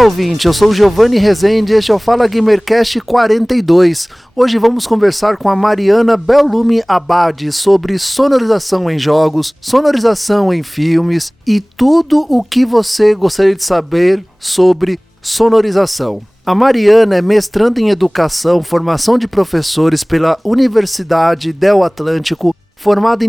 Olá, ouvinte, eu sou Giovanni Rezende e este é o Fala Gamercast 42. Hoje vamos conversar com a Mariana Bellume Abad sobre sonorização em jogos, sonorização em filmes e tudo o que você gostaria de saber sobre sonorização. A Mariana é mestranda em Educação, Formação de Professores pela Universidade Del Atlântico formada em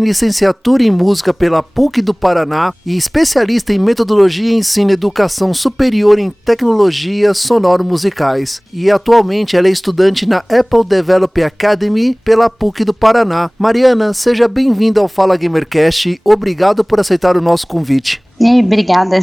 licenciatura em música pela PUC do Paraná e especialista em metodologia e ensino e educação superior em tecnologias sonoro-musicais. E atualmente ela é estudante na Apple Developer Academy pela PUC do Paraná. Mariana, seja bem-vinda ao Fala Gamercast obrigado por aceitar o nosso convite. E obrigada.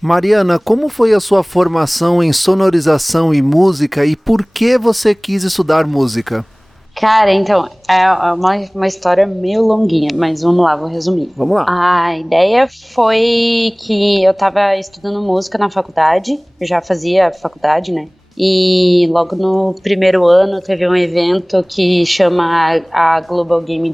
Mariana, como foi a sua formação em sonorização e música e por que você quis estudar música? Cara, então, é uma, uma história meio longuinha, mas vamos lá, vou resumir. Vamos lá. A ideia foi que eu tava estudando música na faculdade, eu já fazia faculdade, né? E logo no primeiro ano teve um evento que chama a Global Game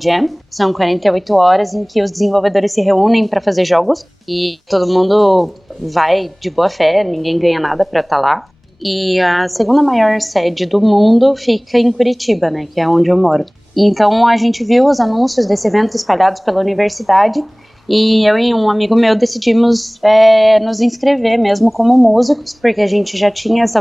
Jam. São 48 horas em que os desenvolvedores se reúnem para fazer jogos e todo mundo vai de boa fé, ninguém ganha nada para estar tá lá. E a segunda maior sede do mundo fica em Curitiba, né, que é onde eu moro. Então a gente viu os anúncios desse evento espalhados pela universidade e eu e um amigo meu decidimos é, nos inscrever mesmo como músicos, porque a gente já tinha essa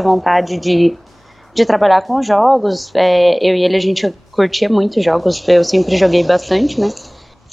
vontade de, de trabalhar com jogos. É, eu e ele a gente curtia muito jogos, eu sempre joguei bastante, né?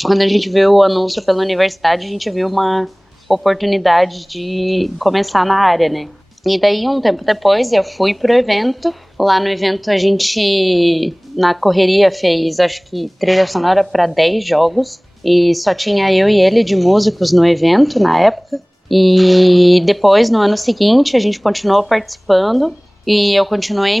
Quando a gente viu o anúncio pela universidade, a gente viu uma oportunidade de começar na área, né? E daí, um tempo depois, eu fui pro evento. Lá no evento, a gente, na correria, fez acho que trilha sonora para 10 jogos. E só tinha eu e ele de músicos no evento na época. E depois, no ano seguinte, a gente continuou participando. E eu continuei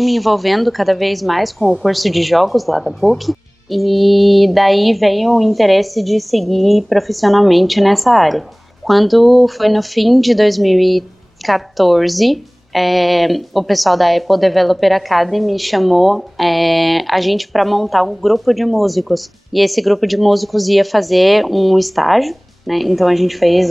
me envolvendo cada vez mais com o curso de jogos lá da PUC. E daí veio o interesse de seguir profissionalmente nessa área. Quando foi no fim de 2013, 2014, é, o pessoal da Apple Developer Academy chamou é, a gente para montar um grupo de músicos. E esse grupo de músicos ia fazer um estágio, né? Então a gente fez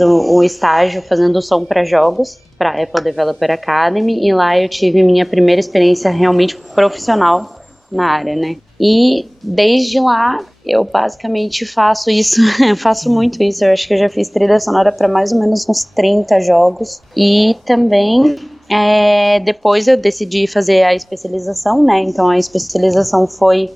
o, o estágio fazendo som para jogos para Apple Developer Academy e lá eu tive minha primeira experiência realmente profissional na área, né? E desde lá eu basicamente faço isso, faço muito isso. Eu acho que eu já fiz trilha sonora para mais ou menos uns 30 jogos. E também é, depois eu decidi fazer a especialização, né? Então a especialização foi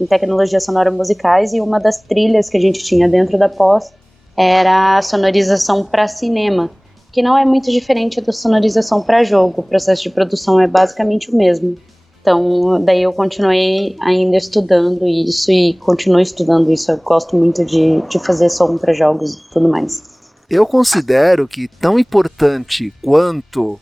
em tecnologia sonora musicais e uma das trilhas que a gente tinha dentro da pós era a sonorização para cinema, que não é muito diferente da sonorização para jogo. O processo de produção é basicamente o mesmo. Então, daí eu continuei ainda estudando isso e continuo estudando isso. Eu gosto muito de, de fazer som para jogos e tudo mais. Eu considero que tão importante quanto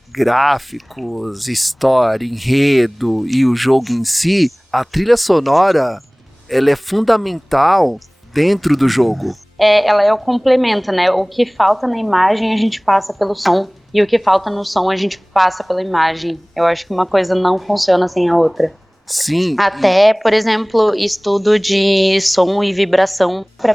gráficos, história, enredo e o jogo em si, a trilha sonora ela é fundamental dentro do jogo. É, ela é o complemento, né? O que falta na imagem a gente passa pelo som e o que falta no som a gente passa pela imagem. Eu acho que uma coisa não funciona sem a outra. Sim. Até, por exemplo, estudo de som e vibração para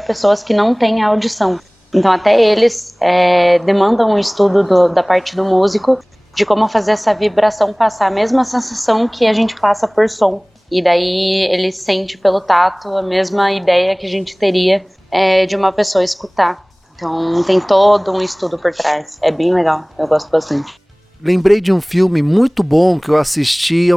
pessoas que não têm audição. Então, até eles é, demandam um estudo do, da parte do músico de como fazer essa vibração passar a mesma sensação que a gente passa por som. E daí ele sente pelo tato a mesma ideia que a gente teria é, de uma pessoa escutar. Então tem todo um estudo por trás. É bem legal, eu gosto bastante. Lembrei de um filme muito bom que eu assisti há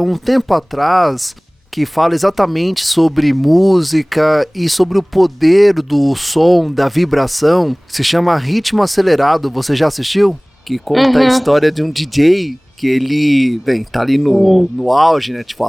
um tempo atrás, que fala exatamente sobre música e sobre o poder do som, da vibração. Se chama Ritmo Acelerado. Você já assistiu? Que conta uhum. a história de um DJ que ele, bem, tá ali no, uhum. no auge, né? Tipo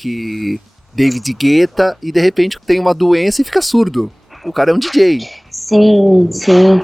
Alok, David Guetta, e de repente tem uma doença e fica surdo. O cara é um DJ. Sim, sim.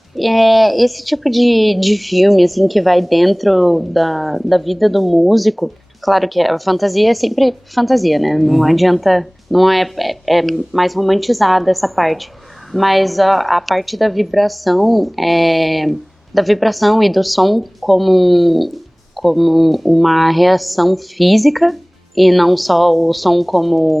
É, esse tipo de, de filme, assim, que vai dentro da, da vida do músico, claro que a fantasia é sempre fantasia, né? Não uhum. adianta, não é, é, é, mais romantizada essa parte. Mas a, a parte da vibração, é, da vibração e do som como, como uma reação física e não só o som como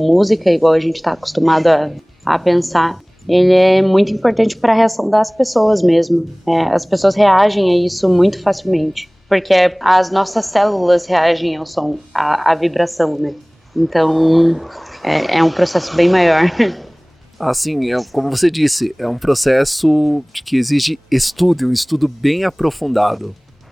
música, igual a gente está acostumado a, a pensar ele é muito importante para a reação das pessoas mesmo. É, as pessoas reagem a isso muito facilmente, porque as nossas células reagem ao som, à, à vibração, né? Então é, é, um processo bem maior. Assim, é, como você disse, é um processo que exige estudo, um estudo bem aprofundado.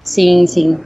Sim, sim.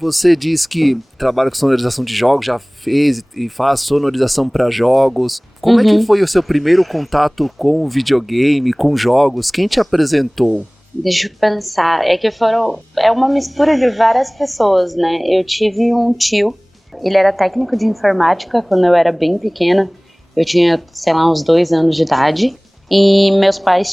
Você diz que trabalha com sonorização de jogos, já fez e faz sonorização para jogos. Como uhum. é que uhum. foi o seu primeiro contato com o videogame, com jogos? Quem te apresentou? Deixa eu pensar. É que foram. É uma mistura de várias pessoas, né? Eu tive um tio, ele era técnico de informática quando eu era bem pequena. Eu tinha, sei lá, uns dois anos de idade. E meus pais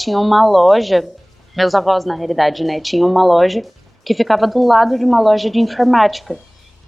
tinham uma loja, meus avós, na realidade, né? Tinham uma loja que ficava do lado de uma loja de informática.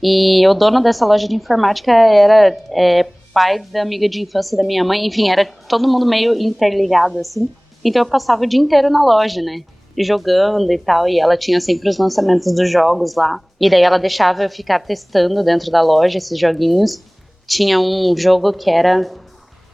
E o dono dessa loja de informática era é, pai da amiga de infância da minha mãe, enfim, era todo mundo meio interligado assim. Então eu passava o dia inteiro na loja, né? Jogando e tal, e ela tinha sempre os lançamentos dos jogos lá. E daí ela deixava eu ficar testando dentro da loja esses joguinhos. Tinha um jogo que era.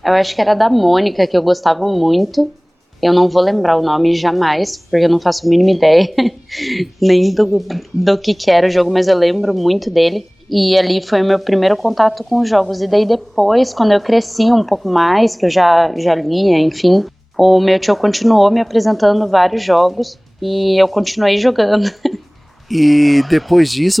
Eu acho que era da Mônica, que eu gostava muito. Eu não vou lembrar o nome jamais, porque eu não faço a mínima ideia nem do, do que, que era o jogo, mas eu lembro muito dele. E ali foi o meu primeiro contato com jogos. E daí depois, quando eu cresci um pouco mais, que eu já, já lia, enfim, o meu tio continuou me apresentando vários jogos e eu continuei jogando. E depois disso,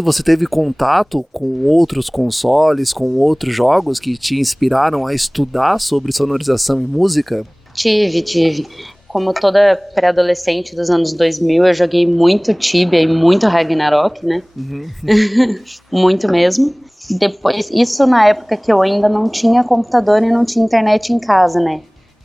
você teve contato com outros consoles, com outros jogos que te inspiraram a estudar sobre sonorização e música? Tive, tive. Como toda pré-adolescente dos anos 2000, eu joguei muito Tibia e muito Ragnarok, né? Uhum. muito mesmo. Depois, isso na época que eu ainda não tinha computador e não tinha internet em casa, né?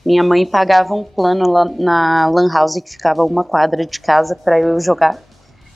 Minha mãe pagava um plano lá na Lan House que ficava uma quadra de casa para eu jogar.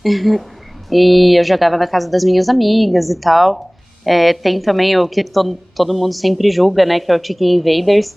e eu jogava na casa das minhas amigas e tal. É, tem também o que todo, todo mundo sempre julga, né? Que é o Chicken Invaders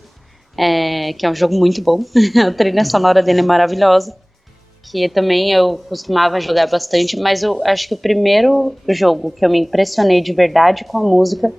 é, que é um jogo muito bom. a trilha sonora dele é maravilhosa. Que também eu costumava jogar bastante, mas eu acho que o primeiro jogo que eu me impressionei de verdade com a música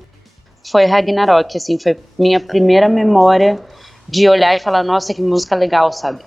foi Ragnarok. Assim, foi minha primeira memória de olhar e falar: nossa, que música legal, sabe?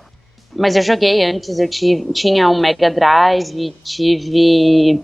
Mas eu joguei antes, eu tive, tinha um Mega Drive, tive.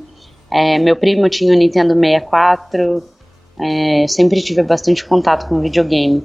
É, meu primo tinha o um Nintendo 64, é, sempre tive bastante contato com videogame.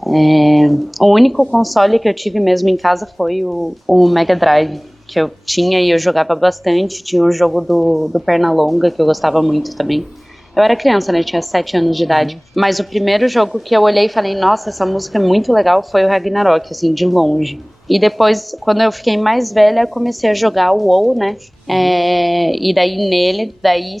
É, o único console que eu tive mesmo em casa foi o, o, Mega Drive, que eu tinha e eu jogava bastante. Tinha o jogo do, do Pernalonga, que eu gostava muito também. Eu era criança, né? tinha 7 anos de idade. Uhum. Mas o primeiro jogo que eu olhei e falei, nossa, essa música é muito legal, foi o Ragnarok, assim, de longe. E depois, quando eu fiquei mais velha, comecei a jogar o WoW, né? Uhum. É, e daí nele, daí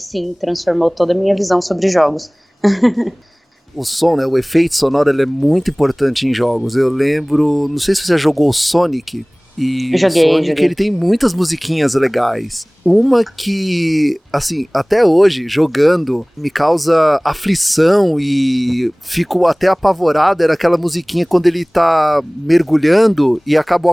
sim, transformou toda a minha visão sobre jogos. o som, né, o efeito sonoro, ele é muito importante em jogos. Eu lembro, não sei se você já jogou Sonic. E joguei, Sonic, joguei. ele tem muitas musiquinhas legais. Uma que, assim, até hoje, jogando, me causa aflição e fico até apavorado, era aquela musiquinha quando ele tá mergulhando e acaba o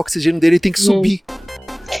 oxigênio dele e tem que hum. subir. Hum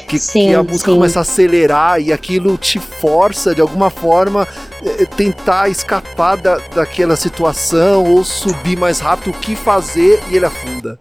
que, sim, que a música sim. começa a acelerar e aquilo te força de alguma forma é, tentar escapar da, daquela situação ou subir mais rápido, o que fazer e ele afunda.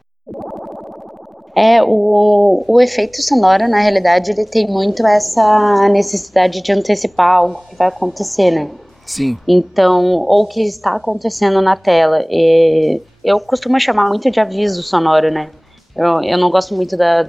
É, o, o efeito sonoro, na realidade, ele tem muito essa necessidade de antecipar algo que vai acontecer, né? Sim. Então, ou que está acontecendo na tela. E eu costumo chamar muito de aviso sonoro, né? Eu, eu não gosto muito da,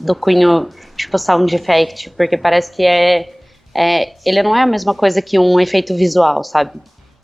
do cunho tipo sound effect, porque parece que é, é, ele não é a mesma coisa que um efeito visual, sabe?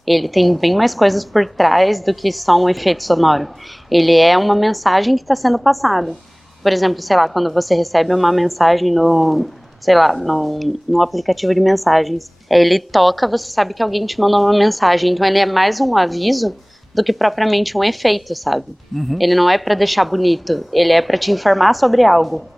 Ele tem bem mais coisas por trás do que só um efeito sonoro. Ele é uma mensagem que está sendo passada. Por exemplo, sei lá, quando você recebe uma mensagem no, sei lá, no, no aplicativo de mensagens, ele toca, você sabe que alguém te mandou uma mensagem, então ele é mais um aviso do que propriamente um efeito, sabe? Uhum. Ele não é para deixar bonito, ele é para te informar sobre algo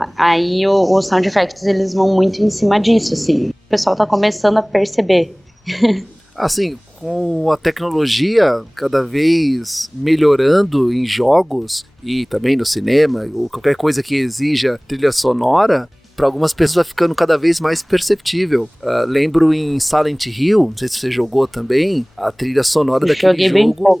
Aí o, os sound effects eles vão muito em cima disso, assim. O pessoal tá começando a perceber. assim, com a tecnologia cada vez melhorando em jogos e também no cinema, ou qualquer coisa que exija trilha sonora, para algumas pessoas vai ficando cada vez mais perceptível. Uh, lembro em Silent Hill, não sei se você jogou também, a trilha sonora Eu daquele jogo,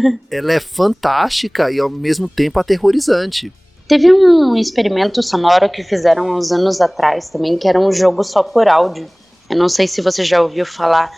ela é fantástica e ao mesmo tempo aterrorizante. Teve um experimento sonoro que fizeram uns anos atrás também, que era um jogo só por áudio. Eu não sei se você já ouviu falar.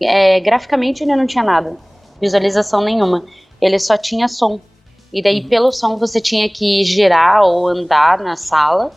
É, graficamente ele não tinha nada, visualização nenhuma. Ele só tinha som. E daí, uhum. pelo som, você tinha que girar ou andar na sala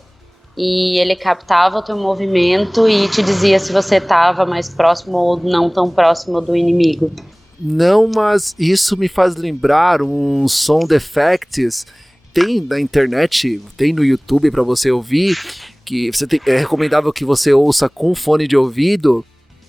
e ele captava o teu movimento e te dizia se você estava mais próximo ou não tão próximo do inimigo. Não, mas isso me faz lembrar um sound effects tem na internet, tem no YouTube para você ouvir, que você tem, é recomendável que você ouça com fone de ouvido.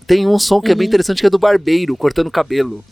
Tem um som que uhum. é bem uhum. interessante que é do barbeiro cortando cabelo.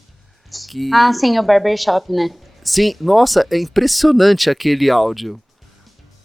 Que... Ah, sim, o barbershop, né? Sim, nossa, é impressionante aquele áudio.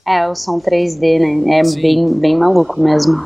É, o som 3D, né? É bem, bem maluco mesmo.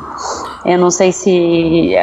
Eu não sei se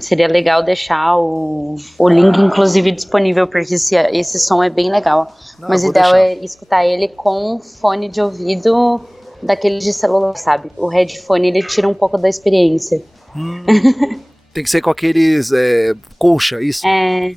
seria legal deixar o, o link, inclusive, disponível, porque esse, esse som é bem legal. Não, Mas o ideal deixar. é escutar ele com fone de ouvido daquele de celular, sabe? O headphone ele tira um pouco da experiência. Hum. Tem que ser com aqueles é, colcha, isso? É.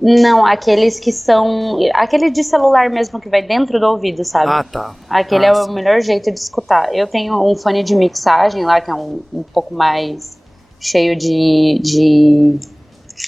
Não, aqueles que são. Aquele de celular mesmo que vai dentro do ouvido, sabe? Ah, tá. Aquele ah, é o melhor jeito de escutar. Eu tenho um fone de mixagem lá, que é um, um pouco mais cheio de, de,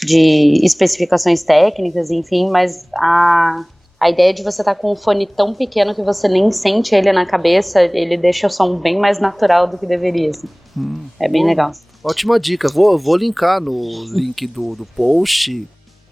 de especificações técnicas, enfim, mas a, a ideia de você estar tá com um fone tão pequeno que você nem sente ele na cabeça, ele deixa o som bem mais natural do que deveria. Assim. Hum, é bem bom, legal. Ótima dica. Vou, vou linkar no link do, do post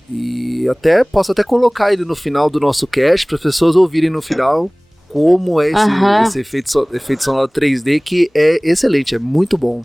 e até posso até colocar ele no final do nosso cast para as pessoas ouvirem no final como é esse, uhum. esse efeito, efeito sonoro 3D que é excelente, é muito bom.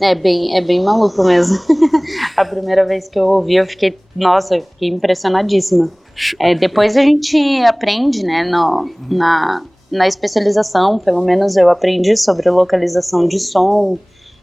É bem, é bem maluco mesmo. a primeira vez que eu ouvi, eu fiquei, nossa, eu fiquei impressionadíssima. É, depois a gente aprende, né, no, na, na especialização, pelo menos eu aprendi sobre localização de som,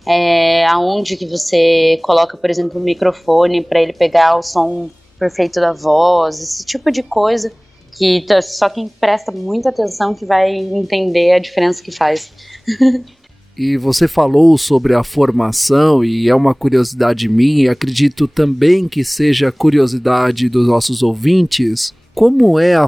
é, aonde que você coloca, por exemplo, o microfone para ele pegar o som perfeito da voz, esse tipo de coisa que só quem presta muita atenção que vai entender a diferença que faz. e você falou sobre a formação e é uma curiosidade minha, e acredito também que seja curiosidade dos nossos ouvintes. Como é a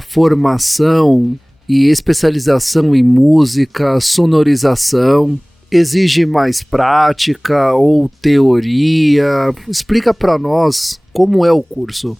formação e especialização em música, sonorização? Exige mais prática ou teoria? Explica para nós como é o curso.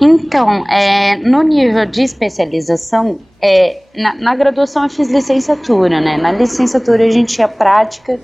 Então, é, no nível de especialização, é, na, na, graduação eu fiz licenciatura, né? Na licenciatura a gente tinha prática,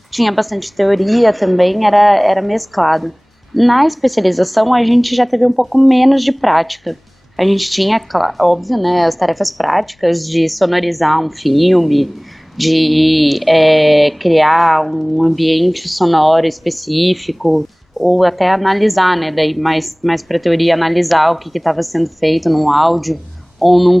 tinha bastante teoria também, era, era mesclado. Na especialização a gente já teve um pouco menos de prática. A gente tinha, óbvio, né, as tarefas práticas de sonorizar um filme, de é, criar um ambiente sonoro específico, ou até analisar, né, daí mais, mais para teoria, analisar o que estava sendo feito num áudio ou num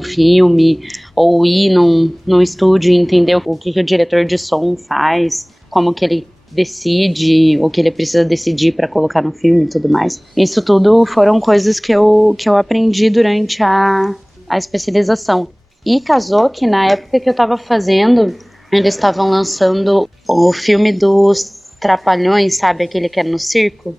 filme, ou ir num, num estúdio e entender o que, que o diretor de som faz, como que ele decide, o que ele precisa decidir para colocar no filme e tudo mais. Isso tudo foram coisas que eu, que eu aprendi durante a, a especialização. E casou que na época que eu estava fazendo, eles estavam lançando o filme dos Trapalhões, sabe? Aquele que é no circo.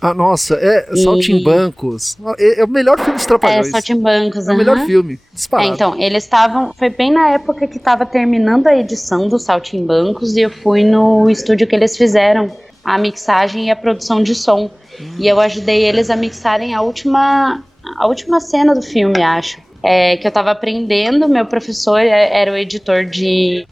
Ah, nossa, é e... Saltimbancos. É, é, o melhor filme dos Trapalhões. É, Saltimbancos, É o melhor filme, disparado. É, então, eles estavam... Foi bem na época que estava terminando a edição do Saltimbancos e eu fui no estúdio que eles fizeram a mixagem e a produção de som. Hum. E eu ajudei eles a mixarem a última, a última cena do filme, acho é, que eu estava aprendendo. Meu professor é, era o editor de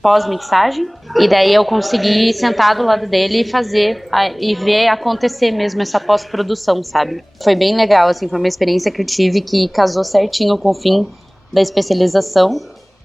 pós-mixagem, e daí eu consegui sentar do lado dele e fazer a, e ver acontecer mesmo essa pós-produção, sabe? Foi bem legal, assim, foi uma experiência que eu tive que casou certinho com o fim da especialização.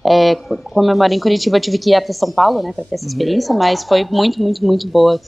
É, como eu moro em Curitiba, eu tive que ir até São Paulo, né, para ter essa uhum. experiência, mas foi muito, muito, muito boa,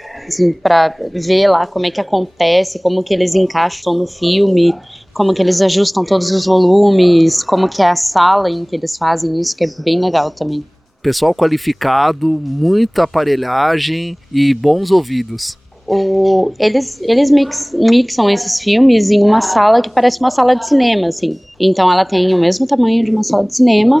assim, para ver lá como é que acontece, como que eles encaixam no filme, como que eles ajustam todos os volumes, como que é a sala em que eles fazem isso, que é bem legal também. pessoal qualificado, muita aparelhagem e bons ouvidos. O, eles eles mix, mixam esses filmes em uma sala que parece uma sala de cinema, assim. Então ela tem o mesmo tamanho de uma sala de cinema.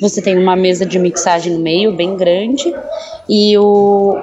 Você tem uma mesa de mixagem no meio, bem grande, e o,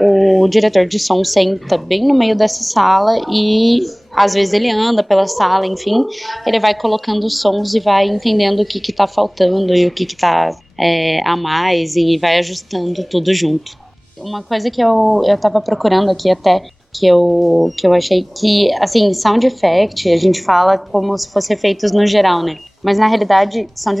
o diretor de som senta bem no meio dessa sala e às vezes ele anda pela sala, enfim, ele vai colocando os sons e vai entendendo o que que tá faltando e o que que tá é, a mais e vai ajustando tudo junto. Uma coisa que eu, eu tava procurando aqui até que eu, que eu achei que, assim, sound effect, a gente fala como se fossem efeitos no geral, né? Mas na realidade, sound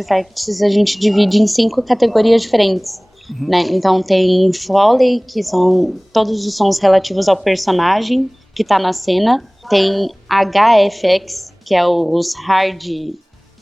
effects a gente divide em cinco categorias diferentes. Uhum. Né? Então tem Foley, que são todos os sons relativos ao personagem que está na cena. Tem HFX, que é os hard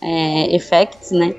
é, effects, né?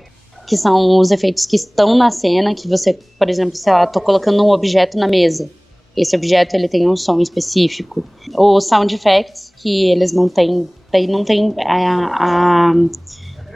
Que são os efeitos que estão na cena, que você, por exemplo, sei lá, tô colocando um objeto na mesa. Esse objeto ele tem um som específico. Os sound effects, que eles não têm, daí não tem a, a,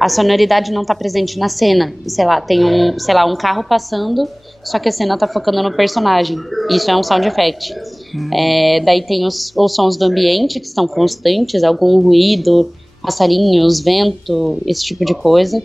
a sonoridade não está presente na cena. Sei lá, tem um, sei lá, um carro passando, só que a cena está focando no personagem. Isso é um sound effect. Hum. É, daí tem os, os sons do ambiente que estão constantes, algum ruído, passarinhos, vento, esse tipo de coisa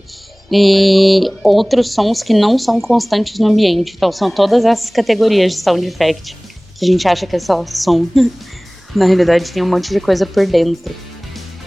e outros sons que não são constantes no ambiente. Então são todas essas categorias de sound effect que a gente acha que é só som. Na realidade, tem um monte de coisa por dentro.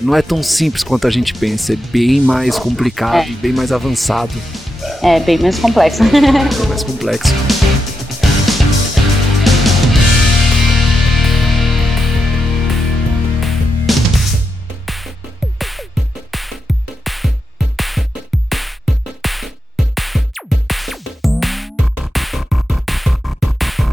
Não é tão simples quanto a gente pensa, é bem mais complicado, é. bem mais avançado. É, bem mais complexo. bem mais complexo.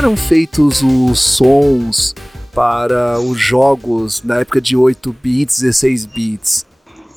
Eram feitos os sons para os jogos na época de 8 bits, 16 bits?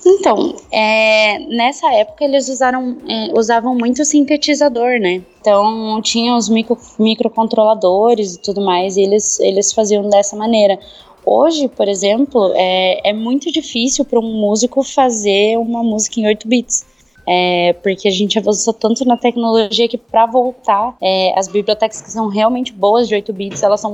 Então, é, nessa época eles usaram, é, usavam muito sintetizador, né? Então tinha os micro, microcontroladores e tudo mais, e eles, eles faziam dessa maneira. Hoje, por exemplo, é, é muito difícil para um músico fazer uma música em 8 bits. É, porque a gente avançou tanto na tecnologia que para voltar, é, as bibliotecas que são realmente boas de 8 bits, elas são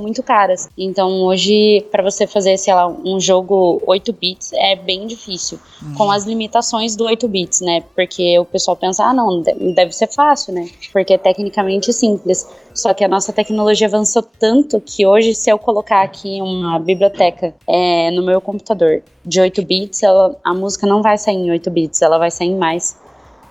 muito caras. Então hoje, para você fazer, sei lá, um jogo 8 bits é bem difícil, uhum. com as limitações do 8 bits, né? Porque o pessoal pensa, ah, não, deve ser fácil, né? Porque é tecnicamente simples. Só que a nossa tecnologia avançou tanto que hoje, se eu colocar aqui uma biblioteca é, no meu computador de 8 bits, ela, a música não vai sair em 8 bits, ela vai sair em mais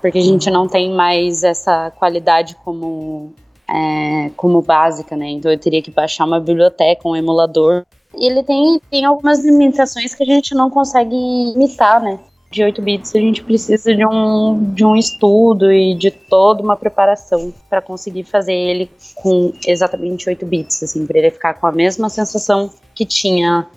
porque a gente não tem mais essa qualidade como, é, como básica, né? Então eu teria que baixar uma biblioteca, um emulador. E ele tem, tem algumas limitações que a gente não consegue imitar, né? De 8 bits a gente precisa de um, de um estudo e de toda uma preparação para conseguir fazer ele com exatamente 8 bits, assim, para ele ficar com a mesma sensação que tinha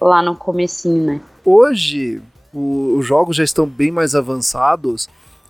lá no comecinho, né? Hoje, o, os jogos já estão bem mais avançados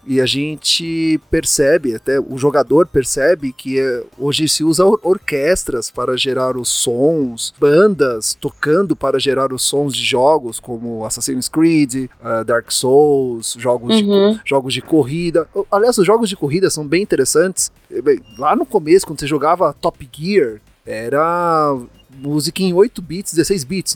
e a gente percebe, até o jogador percebe que é, hoje se usa or orquestras para gerar os sons, bandas tocando para gerar os sons de jogos como Assassin's Creed, uh, Dark Souls, jogos, uhum. de, jogos de corrida. Aliás, os jogos de corrida são bem interessantes. Bem, lá no começo, quando você jogava Top Gear, era música em 8 bits, 16 bits,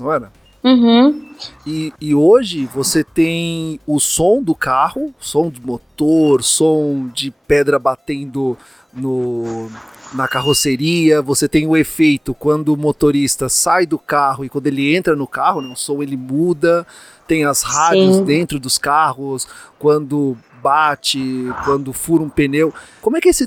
não era? Uhum. E, e hoje você tem o som do carro, som de motor, som de pedra batendo no, na carroceria, você tem o efeito quando o motorista sai do carro e quando ele entra no carro, né, o som ele muda, tem as rádios Sim. dentro dos carros, quando bate, quando fura um pneu. Como é que é esse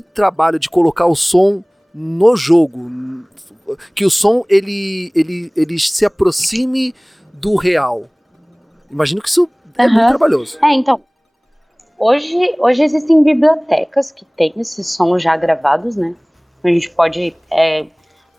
trabalho de colocar o som no jogo, que o som ele, ele, ele se aproxime do real. Imagino que isso é muito trabalhoso. É, então. Hoje, hoje existem bibliotecas que têm esses sons já gravados, né? A gente pode. É,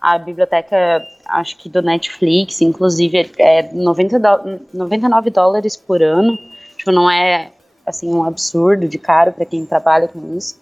a biblioteca, acho que do Netflix, inclusive, é 90 do, 99 dólares por ano. Tipo, não é assim um absurdo de caro para quem trabalha com isso.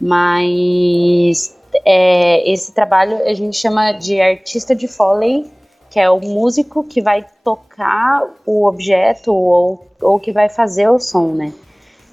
Mas é, esse trabalho a gente chama de artista de Foley, que é o músico que vai tocar o objeto ou, ou que vai fazer o som, né?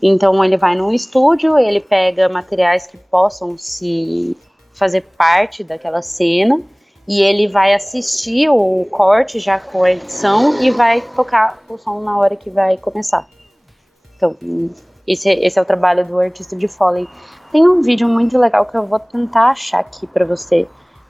Então ele vai num estúdio, ele pega materiais que possam se fazer parte daquela cena e ele vai assistir o corte já com a edição e vai tocar o som na hora que vai começar. Então, esse, esse é o trabalho do artista de Foley. Tem um vídeo muito legal que eu vou tentar achar aqui para você,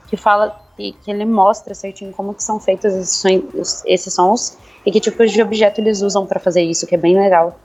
que fala que, que ele mostra certinho como que são feitos esses, esses sons e que tipos de objeto eles usam para fazer isso, que é bem legal.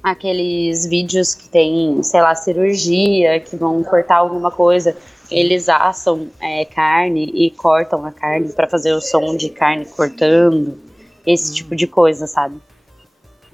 Aqueles vídeos que tem, sei lá, cirurgia, que vão cortar alguma coisa, eles assam é, carne e cortam a carne para fazer o som de carne cortando, esse hum. tipo de coisa, sabe?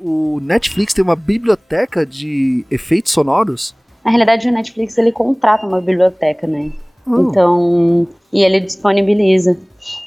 O Netflix tem uma biblioteca de efeitos sonoros? Na realidade, o Netflix ele contrata uma biblioteca, né? Hum. Então, e ele disponibiliza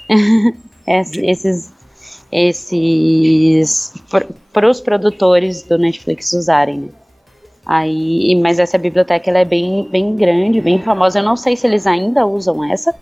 esses esses para os produtores do Netflix usarem, né? Aí, mas essa biblioteca ela é bem, bem grande, bem famosa. Eu não sei se eles ainda usam essa,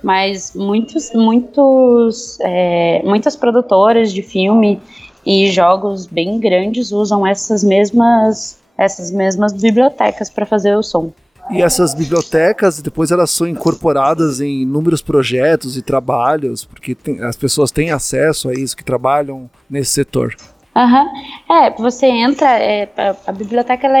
mas muitos, muitos, é, muitas produtoras de filme e jogos bem grandes usam essas mesmas, essas mesmas bibliotecas para fazer o som. E essas bibliotecas, depois elas são incorporadas em inúmeros projetos e trabalhos, porque tem, as pessoas têm acesso a isso, que trabalham nesse setor. Uhum. É, você entra, é, a, a, biblioteca ela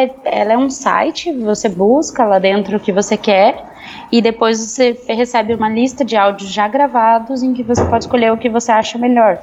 é, ela é, um site, você busca lá dentro o que você quer e depois você recebe uma lista de áudios já gravados em que você pode escolher o que você acha melhor.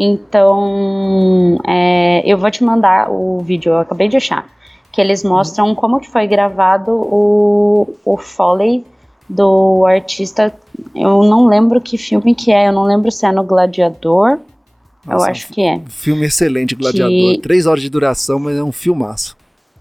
Então, é, eu vou te mandar o vídeo, eu acabei de achar que eles mostram como que foi gravado o, o Foley do artista. Eu não lembro que filme que é, eu não lembro se é no Gladiador. Nossa, eu acho que é. Filme excelente, Gladiador. Que... Três horas de duração, mas é um filmaço.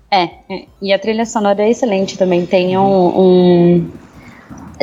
É, é, e a trilha sonora é excelente também. Tem um, um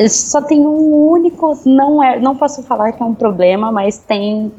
só tem um único, não é, não posso falar que é um problema, mas tem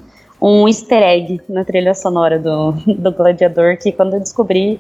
um easter egg na trilha sonora do, do Gladiador que quando eu descobri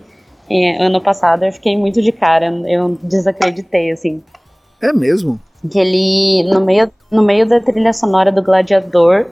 é, ano passado eu fiquei muito de cara, eu desacreditei, assim. É mesmo? Que ele, no meio, no meio da trilha sonora do Gladiador,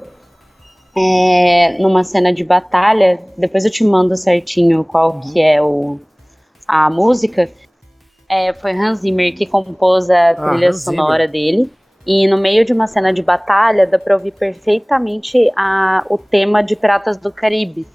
é, numa cena de batalha, depois eu te mando certinho qual uhum. que é o, a música, é, foi Hans Zimmer que compôs a ah, trilha ah, sonora dele. E no meio de uma cena de batalha, dá pra ouvir perfeitamente a, o tema de Piratas do Caribe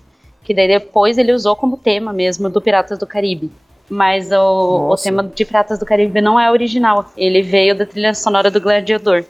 que daí depois ele usou como tema mesmo do Piratas do Caribe. Mas o, o tema de Piratas do Caribe não é original, ele veio da trilha sonora do Gladiador.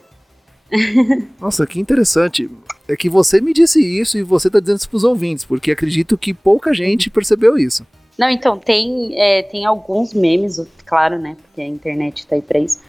Nossa, que interessante. É que você me disse isso e você está dizendo isso para os ouvintes, porque acredito que pouca gente percebeu isso. Não, então, tem, é, tem alguns memes, claro, né? Porque a internet está aí para isso.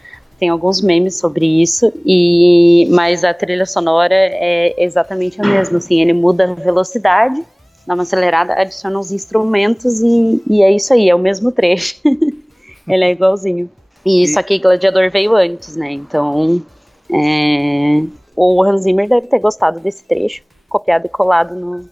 Tem alguns memes sobre isso, e mas a trilha sonora é exatamente a mesma. Assim, ele muda a velocidade dá uma acelerada, adiciona os instrumentos e, e é isso aí, é o mesmo trecho. Ele é igualzinho. E só que Gladiador veio antes, né? Então, é, o Hans Zimmer deve ter gostado desse trecho, copiado e colado no,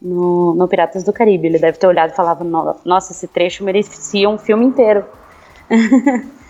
no, no, Piratas do Caribe. Ele deve ter olhado e falado: Nossa, esse trecho merecia um filme inteiro.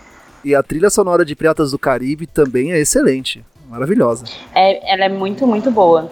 e a trilha sonora de Piratas do Caribe também é excelente, maravilhosa. É, ela é muito, muito boa.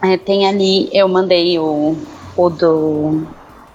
É, tem ali, eu mandei o, o, do,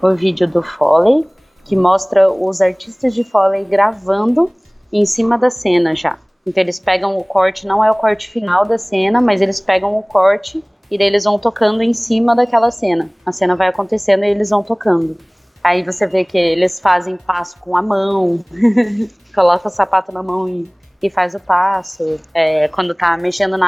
o vídeo do Foley, que mostra os artistas de Foley gravando em cima da cena já. Então eles pegam o corte, não é o corte final da cena, mas eles pegam o corte e daí eles vão tocando em cima daquela cena. A cena vai acontecendo e eles vão tocando. Aí você vê que eles fazem passo com a mão, coloca o sapato na mão e, e faz o passo. É, quando tá mexendo na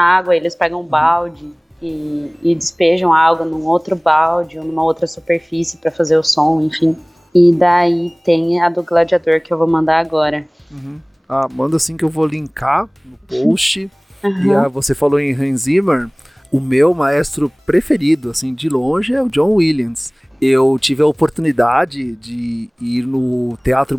água, eles pegam um balde e, e despejam água num outro balde ou numa outra superfície para fazer o som, enfim. E daí tem a do gladiador que eu vou mandar agora. Uhum. Ah, manda assim que eu vou linkar no post. Uhum. E ah, você falou em Hans Zimmer. O meu maestro preferido, assim, de longe, é o John Williams. Eu tive a oportunidade de ir no Teatro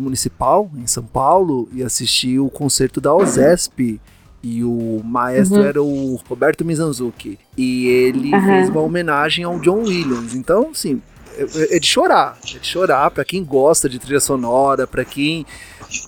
Municipal, em São Paulo, e assistir o concerto da OSESP e o maestro uhum. era o Roberto Mizanzuki. E ele uhum. fez uma homenagem ao John Williams. Então, assim, é, é de chorar. É de chorar para quem gosta de trilha sonora, para quem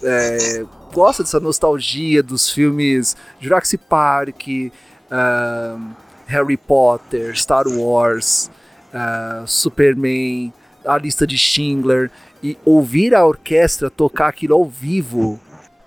é, gosta dessa nostalgia dos filmes Jurassic Park, Harry Potter, Star Wars, uh, Superman, a lista de Schindler e ouvir a orquestra tocar aquilo ao vivo.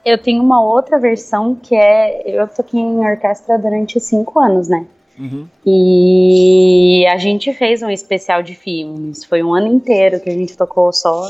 Eu tenho uma outra versão que é. Eu toquei em orquestra durante cinco anos, né? Uhum. E a gente fez um especial de filmes. Foi um ano inteiro que a gente tocou só.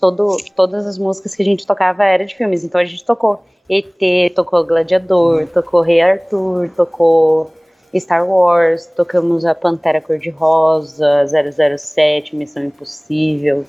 Todo, todas as músicas que a gente tocava eram de filmes. Então a gente tocou ET, tocou Gladiador, uhum. tocou Rei Arthur, tocou Star Wars, tocamos a Pantera Cor-de-Rosa, 007, Missão Impossível.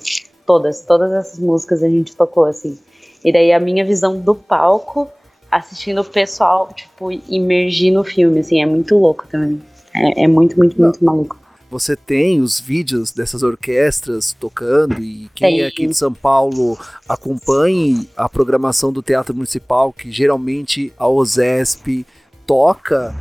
Todas, todas essas músicas a gente tocou assim. E daí a minha visão do palco assistindo o pessoal, tipo, imergir no filme, assim, é muito louco também. É, é muito, muito, muito maluco. Você tem os vídeos dessas orquestras tocando e quem tem. é aqui de São Paulo acompanhe a programação do Teatro Municipal, que geralmente a OSESP toca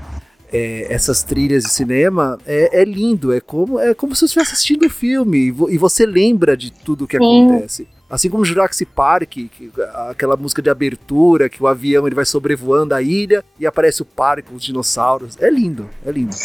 é, essas trilhas de cinema, é, é, lindo, é como, é como se você estivesse assistindo o filme e, você lembra de tudo que Sim. acontece. Assim como Jurassic Park, que, aquela música de abertura, que o avião ele vai sobrevoando a ilha e aparece o parque com os dinossauros. É lindo, é lindo.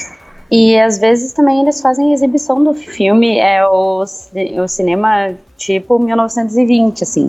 E às vezes também eles fazem exibição do filme, é o, o cinema tipo 1920, assim,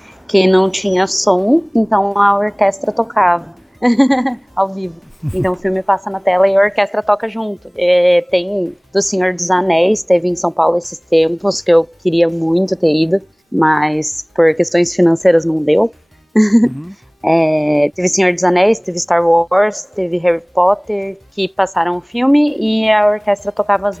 que não tinha som, então a orquestra tocava ao vivo. Então o filme passa na tela e a orquestra toca junto. É, tem do Senhor dos Anéis, teve em São Paulo esses tempos que eu queria muito ter ido mas por questões financeiras não deu. Uhum. é, teve Senhor dos Anéis, teve Star Wars, teve Harry Potter, que passaram o filme e a orquestra tocava as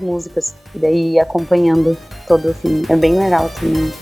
músicas, e daí acompanhando todo o filme. É bem legal também.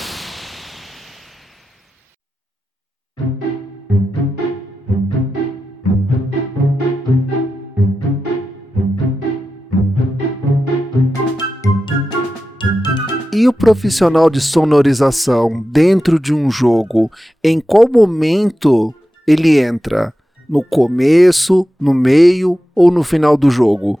Profissional de sonorização dentro de um jogo, em qual momento ele entra? No começo, no meio ou no final do jogo?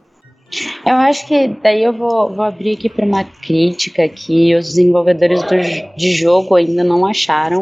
Eu acho que daí eu vou, vou abrir aqui para uma crítica que os desenvolvedores do, de jogo ainda não acharam,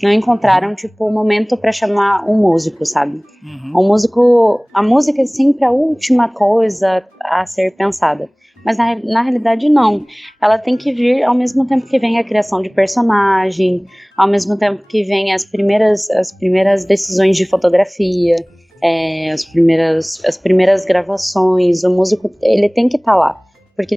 não encontraram tipo o um momento para chamar um músico, sabe? Uhum. Um músico, a música é sempre a última coisa a ser pensada. Mas na, na realidade, não. Ela tem que vir ao mesmo tempo que vem a criação de personagem, ao mesmo tempo que vem as primeiras, as primeiras decisões de fotografia, é, as, primeiras, as primeiras gravações. O músico ele tem que estar tá lá. Porque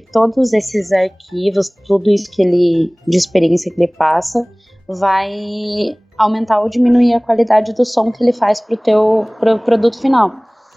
todos esses arquivos, tudo isso que ele de experiência que ele passa, vai aumentar ou diminuir a qualidade do som que ele faz para o teu pro produto final.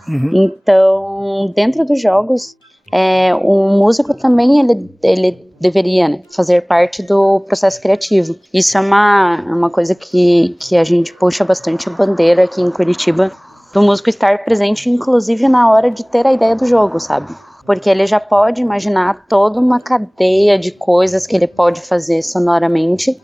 Uhum. Então, dentro dos jogos, é, músico também ele, ele deveria né, fazer parte do processo criativo. Isso é uma, uma coisa que, que a gente puxa bastante a bandeira aqui em Curitiba, do músico estar presente, inclusive na hora de ter a ideia do jogo, sabe? Porque ele já pode imaginar toda uma cadeia de coisas que ele pode fazer sonoramente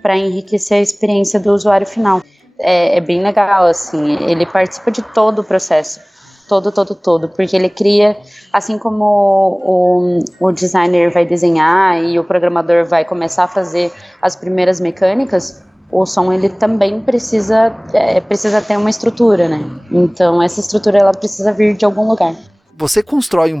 para enriquecer a experiência do usuário final. É, é bem legal, assim, ele participa de todo o processo todo, todo, todo, porque ele cria, assim como o, o, designer vai desenhar e o programador vai começar a fazer as primeiras mecânicas, o som ele também precisa é, precisa ter uma estrutura, né? Então essa estrutura ela precisa vir de algum lugar. Você constrói um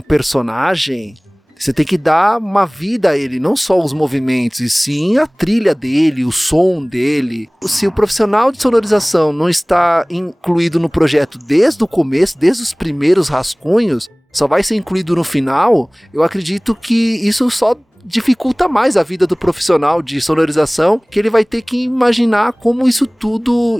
personagem você tem que dar uma vida a ele, não só os movimentos, e sim a trilha dele, o som dele. Se o profissional de sonorização não está incluído no projeto desde o começo, desde os primeiros rascunhos, só vai ser incluído no final, eu acredito que isso só dificulta mais a vida do profissional de sonorização, que ele vai ter que imaginar como isso tudo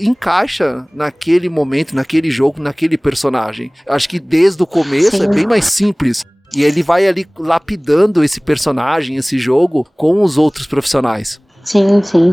encaixa naquele momento, naquele jogo, naquele personagem. Acho que desde o começo Sim. é bem mais simples e ele vai ali lapidando esse personagem, esse jogo, com os outros profissionais. Sim, sim.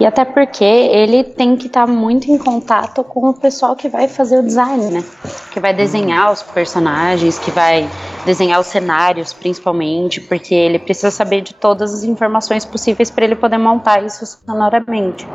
E até porque ele tem que estar tá muito em contato com o pessoal que vai fazer o design, né? Que vai desenhar os personagens, que vai desenhar os cenários, principalmente, porque ele precisa saber de todas as informações possíveis para ele poder montar isso sonoramente.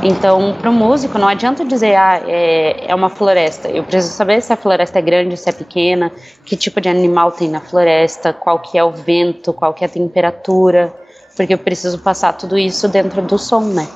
Então, para o músico, não adianta dizer, ah, é, é uma floresta. Eu preciso saber se a floresta é grande, se é pequena, que tipo de animal tem na floresta, qual que é o vento, qual que é a temperatura porque eu preciso passar tudo isso dentro do som, né?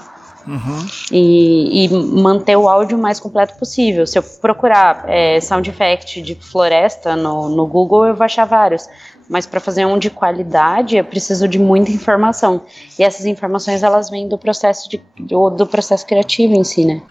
Uhum. E, e, manter o áudio o mais completo possível. Se eu procurar é, sound effect de floresta no, no Google, eu vou achar vários. Mas para fazer um de qualidade, eu preciso de muita informação. E essas informações elas vêm do processo de, do, do processo criativo em si, né?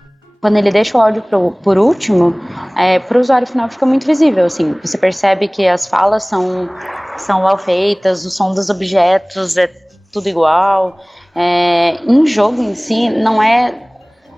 Quando ele deixa o áudio pro, por último, é, para o usuário final fica muito visível. Assim, você percebe que as falas são são mal feitas, o som dos objetos é tudo igual. É, em jogo em si, não é.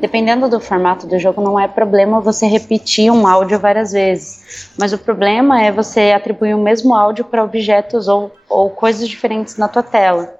Dependendo do formato do jogo, não é problema você repetir um áudio várias vezes. Mas o problema é você atribuir o mesmo áudio para objetos ou, ou coisas diferentes na tua tela.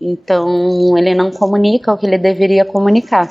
Então, ele não comunica o que ele deveria comunicar.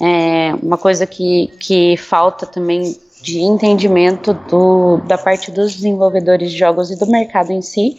É, uma coisa que, que falta também de entendimento do, da parte dos desenvolvedores de jogos e do mercado em si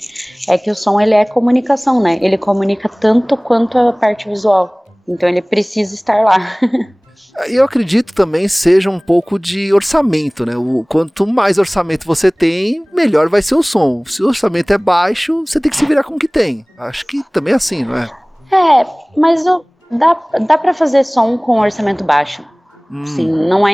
é que o som ele é comunicação, né? Ele comunica tanto quanto a parte visual. Então ele precisa estar lá. E eu acredito também seja um pouco de orçamento, né? O, quanto mais orçamento você tem, melhor vai ser o som. Se o orçamento é baixo, você tem que se virar com o que tem. Acho que também é assim, não é? É, mas o, dá, dá para fazer som com orçamento baixo. Hum. Sim, não é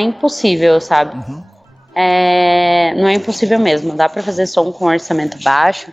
impossível, sabe? Uhum. É, não é impossível mesmo. Dá para fazer som com orçamento baixo.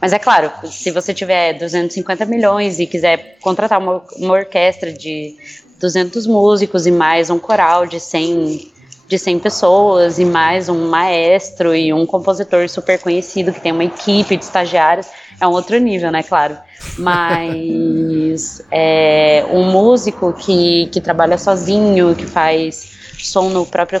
Mas é claro, se você tiver 250 milhões e quiser contratar uma, uma orquestra de 200 músicos e mais um coral de 100, de 100 pessoas e mais um maestro e um compositor super conhecido que tem uma equipe de estagiários, é um outro nível, né, claro. Mas é, um músico que, que trabalha sozinho, que faz som no próprio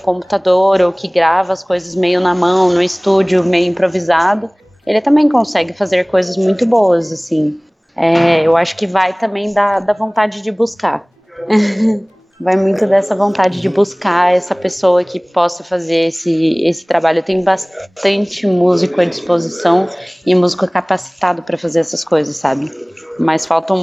computador ou que grava as coisas meio na mão, no estúdio, meio improvisado, ele também consegue fazer coisas muito boas, assim. É, eu acho que vai também da, da vontade de buscar. vai muito dessa vontade de buscar essa pessoa que possa fazer esse, esse trabalho. Tem bastante músico à disposição e músico capacitado para fazer essas coisas, sabe? Mas falta um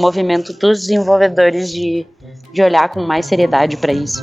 movimento dos desenvolvedores de, de olhar com mais seriedade para isso.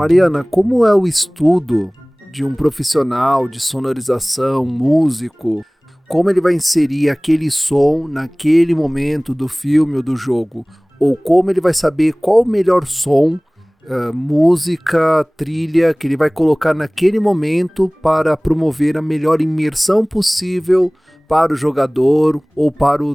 Mariana, como é o estudo de um profissional de sonorização, músico? Como ele vai inserir aquele som naquele momento do filme ou do jogo? Ou como ele vai saber qual o melhor som, uh, música, trilha que ele vai colocar naquele momento para promover a melhor imersão possível para o jogador ou para o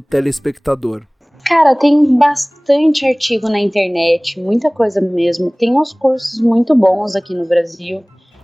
telespectador? Cara, tem bastante artigo na internet, muita coisa mesmo. Tem uns cursos muito bons aqui no Brasil.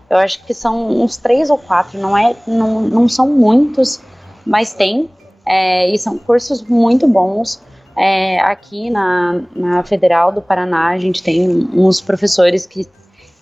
Eu acho que são uns três ou quatro, não, é, não, não são muitos, mas tem. É, e são cursos muito bons. É, aqui na, na Federal do Paraná, a gente tem uns professores que,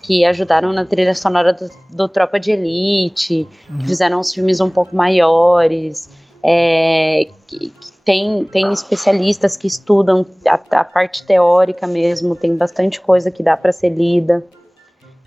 que ajudaram na trilha sonora do, do Tropa de Elite, uhum. que fizeram os filmes um pouco maiores. É, que, tem, tem especialistas que estudam a, a parte teórica mesmo, tem bastante coisa que dá para ser lida.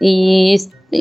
E,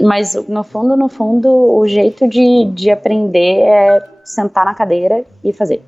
mas no fundo, no fundo, o jeito de, de aprender é sentar na cadeira e fazer.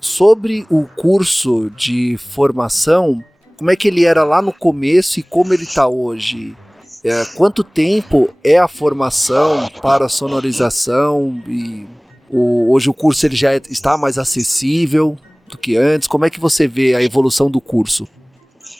Sobre o curso de formação, como é que ele era lá no começo e como ele está hoje? É, quanto tempo é a formação para sonorização e o, hoje o curso ele já é, está mais acessível do que antes. Como é que você vê a evolução do curso?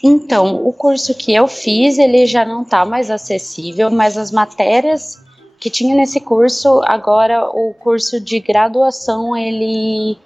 Então, o curso que eu fiz, ele já não está mais acessível, mas as matérias que tinha nesse curso, agora o curso de graduação, ele,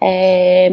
é,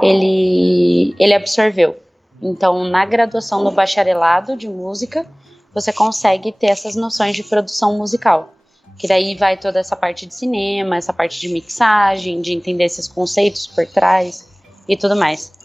ele, ele absorveu. Então, na graduação no bacharelado de música, você consegue ter essas noções de produção musical que daí vai toda essa parte de cinema, essa parte de mixagem, de entender esses conceitos por trás e tudo mais.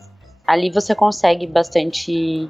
Ali você consegue bastante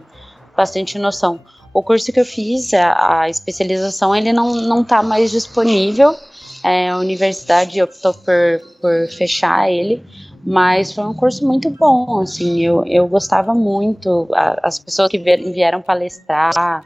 bastante noção. O curso que eu fiz, a, a especialização, ele não, não tá mais disponível. É, a universidade optou por, por fechar ele, mas foi um curso muito bom, assim, eu, eu gostava muito, a, as pessoas que vieram palestrar,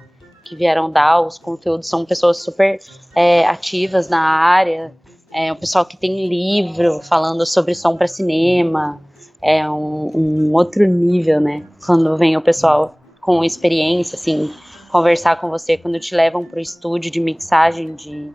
que vieram dar os conteúdos são pessoas super é, ativas na área, é, o pessoal que tem livro falando sobre som para cinema, é um, um, outro nível, né? Quando vem o pessoal com experiência, assim, conversar com você, quando te levam para o estúdio de mixagem de,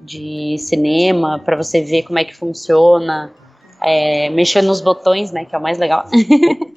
de cinema, para você ver como é que funciona, é, mexer nos botões, né? Que é o mais legal.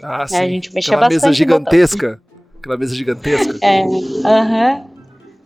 Ah, sim. a gente mexia Aquela mesa gigantesca. Aquela mesa gigantesca. É, aham.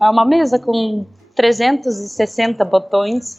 É uma mesa com 360 botões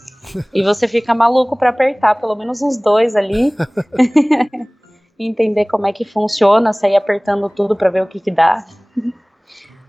e você fica maluco para apertar pelo menos uns dois ali. entender como é que funciona, sair apertando tudo para ver o que, que dá.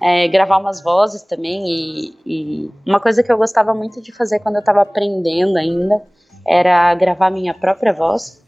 É, gravar umas vozes também e, e, uma coisa que eu gostava muito de fazer quando eu estava aprendendo ainda era gravar minha própria voz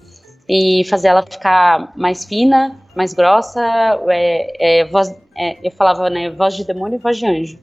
e fazer ela ficar mais fina, mais grossa, é, é, voz, é, eu falava né, voz de demônio e voz de anjo.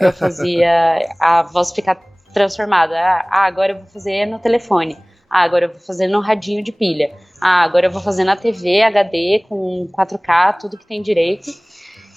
Eu fazia a voz ficar transformada. Ah, agora eu vou fazer no telefone. Ah, agora eu vou fazer no radinho de pilha. Ah, agora eu vou fazer na TV HD com 4K, tudo que tem direito.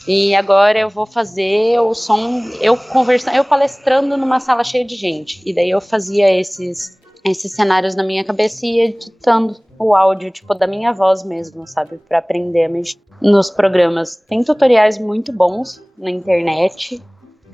E agora eu vou fazer o som, eu conversando, eu palestrando numa sala cheia de gente. E daí eu fazia esses esses cenários na minha cabeça e editando o áudio, tipo, da minha voz mesmo, sabe? para aprender a mexer nos programas. Tem tutoriais muito bons na internet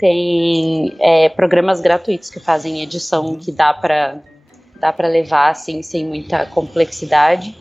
tem é, programas gratuitos que fazem edição que dá para dá para levar assim sem muita complexidade.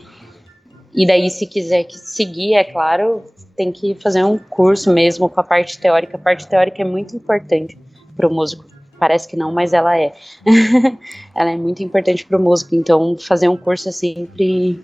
E daí se quiser seguir, é claro, tem que fazer um curso mesmo com a parte teórica. A parte teórica é muito importante para o músico. Parece que não, mas ela é. ela é muito importante para o músico. Então fazer um curso é sempre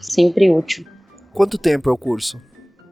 sempre útil. Quanto tempo é o curso?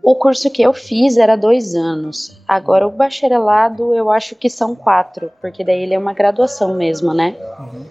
O curso que eu fiz era dois anos. Agora o bacharelado eu acho que são quatro, porque daí ele é uma graduação mesmo, né? Uhum.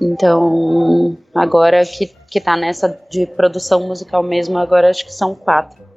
Então, agora que, que tá nessa de produção musical mesmo, agora acho que são quatro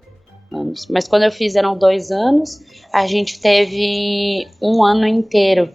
anos. Mas quando eu fiz eram dois anos, a gente teve um ano inteiro,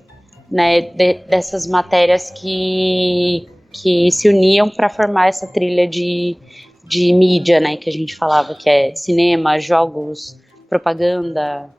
né, de, dessas matérias que, que se uniam para formar essa trilha de, de mídia, né, que a gente falava, que é cinema, jogos, propaganda,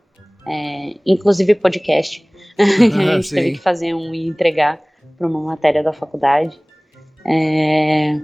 é, inclusive podcast. Ah, a gente sim. teve que fazer um e entregar para uma matéria da faculdade. É,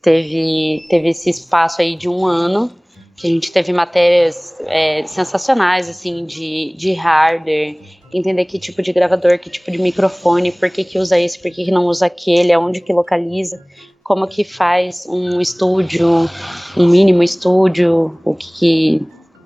teve, teve esse espaço aí de um ano que a gente teve matérias é, sensacionais, assim, de, de hardware, entender que tipo de gravador, que tipo de microfone, por que que usa esse, por que que não usa aquele, aonde que localiza como que faz um estúdio, um mínimo estúdio, o que,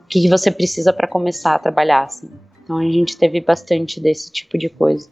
que, que você precisa para começar a trabalhar, assim. Então a gente teve bastante desse tipo de coisa.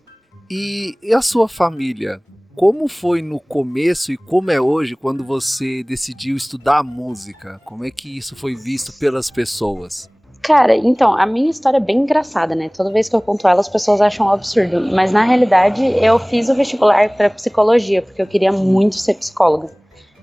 E, e a sua família? Como foi no começo e como é hoje quando você decidiu estudar música? Como é que isso foi visto pelas pessoas? Cara, então, a minha história é bem engraçada, né? Toda vez que eu conto ela, as pessoas acham um absurdo. Mas na realidade, eu fiz o vestibular para psicologia, porque eu queria muito ser psicóloga.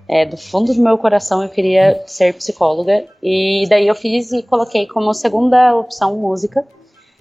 É, do fundo do meu coração, eu queria ser psicóloga. E daí eu fiz e coloquei como segunda opção música.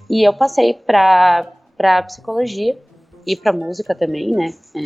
E eu passei para psicologia e para música também, né? É,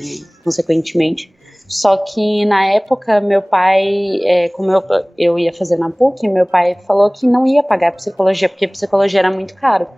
consequentemente. Só que na época, meu pai, é, como eu, eu ia fazer na PUC, meu pai falou que não ia pagar psicologia, porque psicologia era muito caro,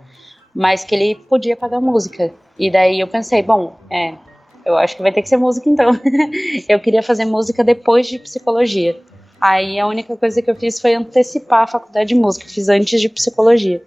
mas que ele podia pagar música. E daí eu pensei, bom, é, eu acho que vai ter que ser música então. eu queria fazer música depois de psicologia. Aí a única coisa que eu fiz foi antecipar a faculdade de música, fiz antes de psicologia.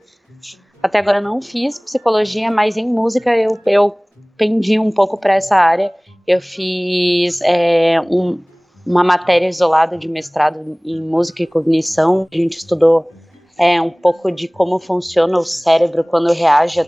Até agora não fiz psicologia, mas em música eu, eu pendi um pouco para essa área eu fiz é, um, uma matéria isolada de mestrado em música e cognição. A gente estudou é, um pouco de como funciona o cérebro quando reage a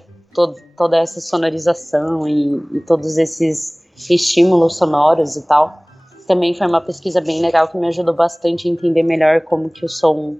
toda essa sonorização e, e todos esses estímulos sonoros e tal. Também foi uma pesquisa bem legal que me ajudou bastante a entender melhor como que o som,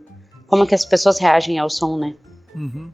como que as pessoas reagem ao som, né? Uhum.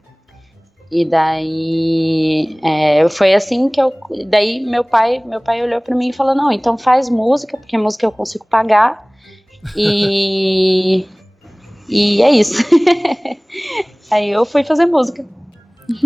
E daí é, foi assim que eu. Daí meu pai, meu pai olhou para mim e falou: não, então faz música, porque música eu consigo pagar. E, E é isso. Aí eu fui fazer música.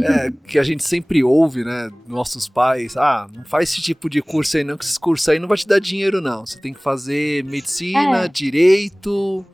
É, que a gente sempre ouve, né? Nossos pais, ah, não faz esse tipo de curso aí não, que esse curso aí não vai te dar dinheiro, não. Você tem que fazer medicina, é. direito.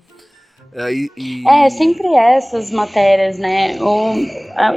É, e, e... é, sempre essas matérias, né?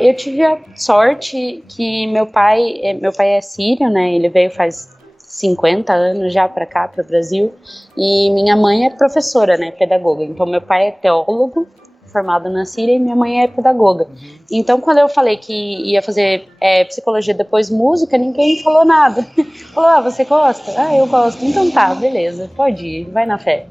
Eu tive a sorte que meu pai, é, meu pai é sírio, né? Ele veio faz 50 anos já para cá, para o Brasil, e minha mãe é professora, né? Pedagoga. Então, meu pai é teólogo formado na Síria e minha mãe é pedagoga. Uhum. Então, quando eu falei que ia fazer é, psicologia depois música, ninguém falou nada. falou, ah, você gosta? Ah, eu gosto. Então tá, beleza, pode ir, vai na fé.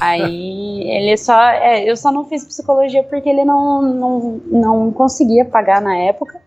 Aí ele só. É, eu só não fiz psicologia porque ele não, não, não conseguia pagar na época.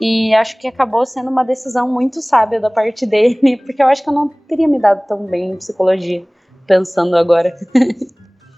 E acho que acabou sendo uma decisão muito sábia da parte dele, porque eu acho que eu não teria me dado tão bem em psicologia, pensando agora.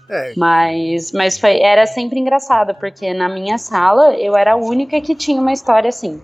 É. Mas, mas foi, era sempre engraçado, porque na minha sala eu era a única que tinha uma história assim.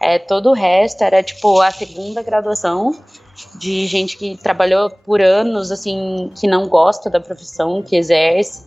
É, todo o resto era tipo a segunda graduação de gente que trabalhou por anos, assim, que não gosta da profissão, que exerce.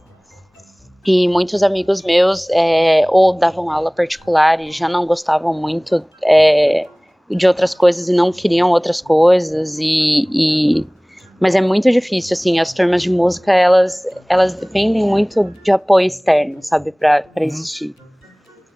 E muitos amigos meus é, ou davam aula particular e já não gostavam muito é, de outras coisas e não queriam outras coisas e, e mas é muito difícil, assim, as turmas de música, elas, elas dependem muito de apoio externo, sabe, para uhum. existir.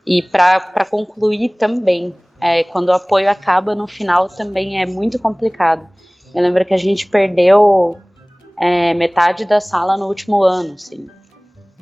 E para concluir também, é, quando o apoio acaba no final também é muito complicado. Eu lembro que a gente perdeu é, metade da sala no último ano, assim,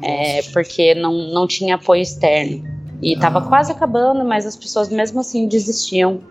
é, porque não, não tinha apoio externo. E estava ah. quase acabando, mas as pessoas mesmo assim desistiam,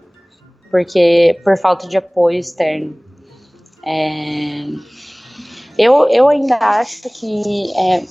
porque por falta de apoio externo. É, eu, eu ainda acho que é,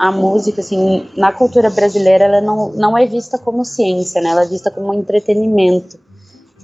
a música, assim, na cultura brasileira, ela não, não é vista como ciência, né? Ela é vista como entretenimento.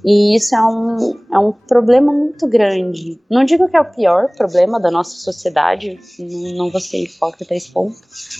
E isso é um, é um problema muito grande. Não digo que é o pior problema da nossa sociedade, não vou ser hipócrita a esse ponto,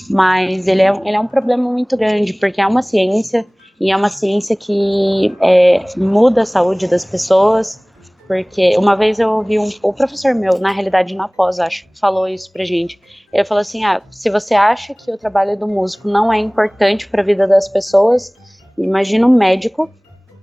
mas ele é, ele é um problema muito grande, porque é uma ciência, e é uma ciência que é, muda a saúde das pessoas, porque uma vez eu ouvi um, o professor meu, na realidade na pós, acho, falou isso pra gente. Ele falou assim: ah, se você acha que o trabalho do músico não é importante para a vida das pessoas, imagina um médico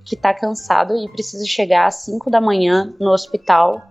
que tá cansado e precisa chegar às 5 da manhã no hospital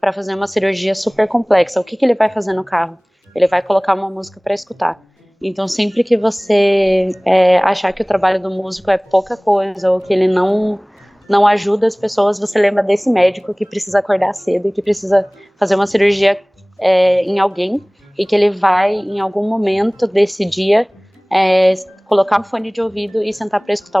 para fazer uma cirurgia super complexa. O que, que ele vai fazer no carro? Ele vai colocar uma música para escutar. Então, sempre que você é, achar que o trabalho do músico é pouca coisa ou que ele não não ajuda as pessoas, você lembra desse médico que precisa acordar cedo e que precisa fazer uma cirurgia é, em alguém e que ele vai, em algum momento desse dia, é, colocar um fone de ouvido e sentar para escutar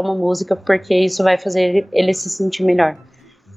uma música, porque isso vai fazer ele, se sentir melhor.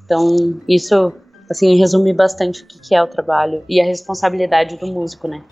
Então, isso, assim, resume bastante o que é o trabalho e a responsabilidade do músico, né?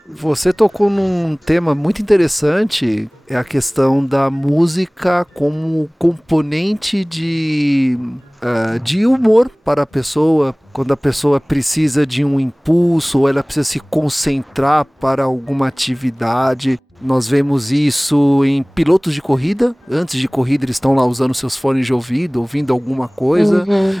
Você tocou num tema muito interessante, é a questão da música como componente de, uh, de humor para a pessoa, quando a pessoa precisa de um impulso ou ela precisa se concentrar para alguma atividade. Nós vemos isso em pilotos de corrida. Antes de corrida, eles estão lá usando seus fones de ouvido, ouvindo alguma coisa. Uhum.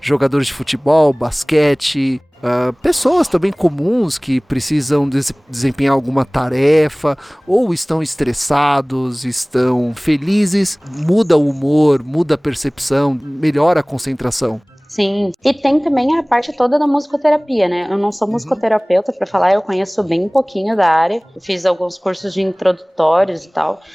Jogadores de futebol, basquete, Uh, pessoas também comuns que precisam des desempenhar alguma tarefa ou estão estressados, estão felizes, muda o humor, muda a percepção, melhora a concentração. Sim, e tem também a parte toda da musicoterapia, né? Eu não sou uhum. musicoterapeuta para falar, eu conheço bem um pouquinho da área, fiz alguns cursos de introdutórios e tal,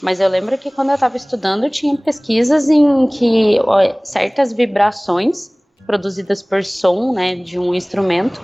mas eu lembro que quando eu estava estudando tinha pesquisas em que ó, certas vibrações produzidas por som né, de um instrumento,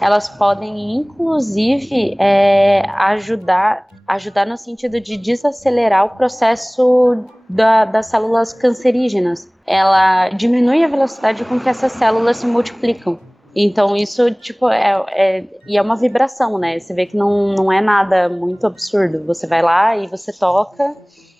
elas podem inclusive é, ajudar, ajudar no sentido de desacelerar o processo da, das células cancerígenas. Ela diminui a velocidade com que essas células se multiplicam. Então isso tipo é, é, e é uma vibração, né? Você vê que não, não é nada muito absurdo. Você vai lá e você toca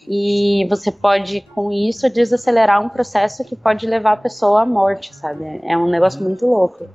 e você pode, com isso, desacelerar um processo que pode levar a pessoa à morte, sabe? É um negócio muito louco.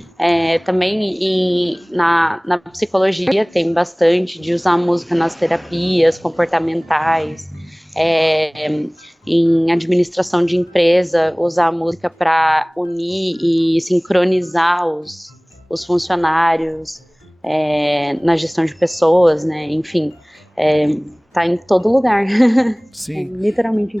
É, também em, na, na psicologia tem bastante de usar música nas terapias comportamentais. É, em administração de empresa, usar a música para unir e sincronizar os, os funcionários é, na gestão de pessoas, né? Enfim, é, tá em todo lugar. Sim. É, literalmente em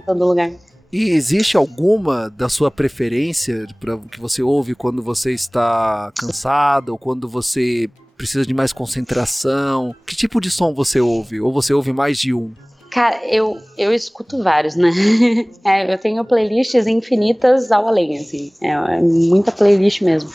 todo lugar. E existe alguma da sua preferência para que você ouve quando você está cansado ou quando você precisa de mais concentração? Que tipo de som você ouve? Ou você ouve mais de um? Cara, eu, eu escuto vários, né? É, eu tenho playlists infinitas ao além, assim. É, é, muita playlist mesmo.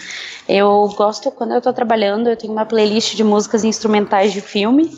Eu gosto, quando eu tô trabalhando, eu tenho uma playlist de músicas instrumentais de filme.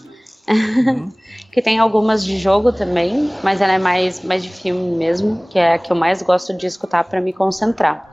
Uhum. que tem algumas de jogo também, mas ela é mais, mais de filme mesmo, que é a que eu mais gosto de escutar para me concentrar.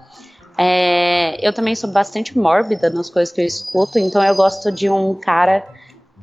É, eu também sou bastante mórbida nas coisas que eu escuto, então eu gosto de um cara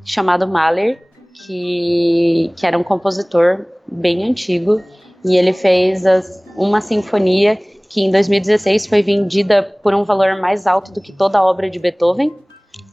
chamado Mahler, que, que era um compositor bem antigo, e ele fez as, uma sinfonia que em 2016 foi vendida por um valor mais alto do que toda a obra de Beethoven.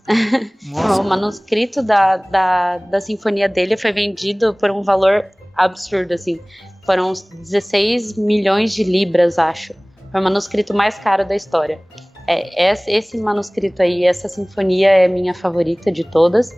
o manuscrito da, da, da sinfonia dele foi vendido por um valor absurdo, assim. Foram 16 milhões de libras, acho. Foi o manuscrito mais caro da história. É, esse manuscrito aí, essa sinfonia é minha favorita de todas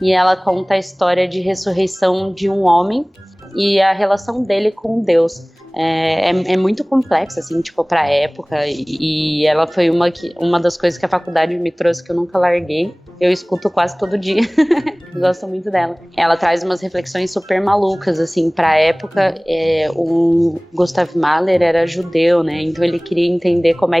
e ela conta a história de ressurreição de um homem e a relação dele com Deus. É, é, é muito complexa, assim, tipo, pra época, e, ela foi uma, que, uma das coisas que a faculdade me trouxe que eu nunca larguei. Eu escuto quase todo dia, gosto muito dela. Ela traz umas reflexões super malucas, assim, pra época, é, o Gustav Mahler era judeu, né, então ele queria entender como é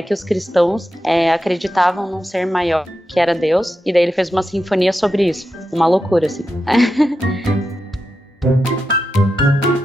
que os cristãos é, acreditavam num ser maior, que era Deus, e daí ele fez uma sinfonia sobre isso. Uma loucura, assim.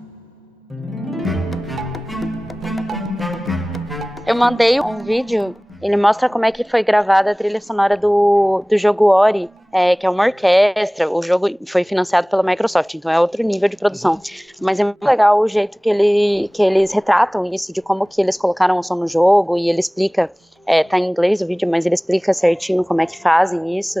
mandei um vídeo. Ele mostra como é que foi gravada a trilha sonora do, do jogo Ori, é, que é uma orquestra. O jogo foi financiado pela Microsoft, então é outro nível de produção. Mas é muito legal o jeito que, ele, que eles retratam isso, de como que eles colocaram o som no jogo, e ele explica, é, tá em inglês o vídeo, mas ele explica certinho como é que fazem isso.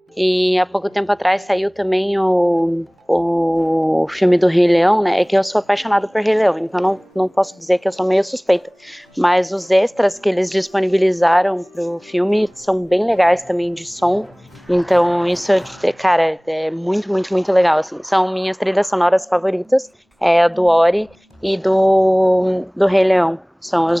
E há pouco tempo atrás saiu também o, o filme do Rei Leão, né? É que eu sou apaixonada por Rei Leão, então não, não posso dizer que eu sou meio suspeita. Mas os extras que eles disponibilizaram pro filme são bem legais também de som. Então isso, cara, é muito, muito, muito legal. Assim. São minhas trilhas sonoras favoritas, é a do Ori e do, do Rei Leão. São as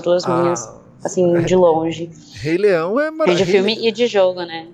duas ah, minhas, assim, de longe. Rei Leão é maravilhoso. De filme e de jogo, né?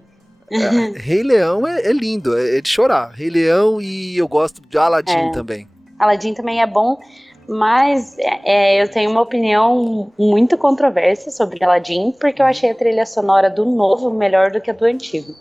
É, Rei Leão é, é lindo, é, é, de chorar. Rei Leão e eu gosto de Aladdin é. também. Aladdin também é bom, mas é, eu tenho uma opinião muito controversa sobre Aladdin, porque eu achei a trilha sonora do novo melhor do que a do antigo.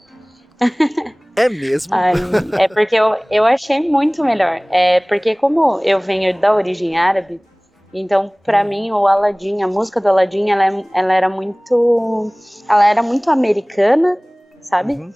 É mesmo? Ai, é porque eu, eu achei muito melhor. É porque como eu venho da origem árabe, então para mim o Aladdin, a música do Aladdin, ela, ela era muito, ela era muito americana sabe? Uhum.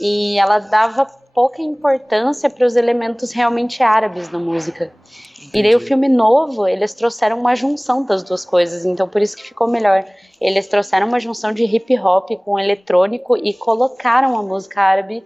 E ela dava pouca importância para os elementos realmente árabes da música. Entendi. E daí o filme novo, eles trouxeram uma junção das duas coisas, então por isso que ficou melhor. Eles trouxeram uma junção de hip hop com eletrônico e colocaram a música árabe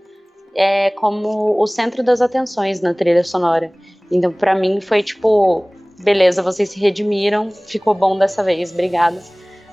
é, como o centro das atenções na trilha sonora. Então para mim foi tipo, beleza, vocês se redimiram, ficou bom dessa vez, obrigada.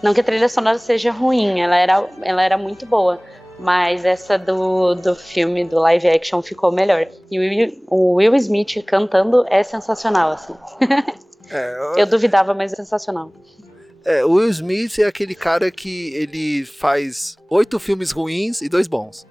Não que a trilha sonora seja ruim, ela era, ela era muito boa, mas essa do, do filme, do live action, ficou melhor. E o Will, o Will Smith cantando é sensacional, assim. É, eu... eu duvidava, mas é sensacional. É, o Will Smith é aquele cara que ele faz oito filmes ruins e dois bons.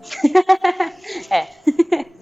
é.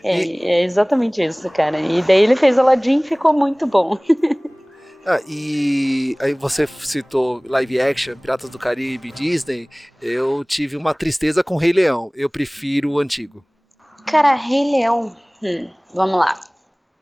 É, e... é exatamente isso, cara. E daí ele fez Aladdin e ficou muito bom. Ah, e aí você citou live action, Piratas do Caribe, Disney. Eu tive uma tristeza com Rei Leão. Eu prefiro o antigo. Cara, Rei Leão. Hum, vamos lá.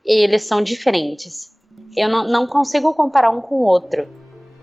Eles são diferentes. Eu não, não consigo comparar um com o outro,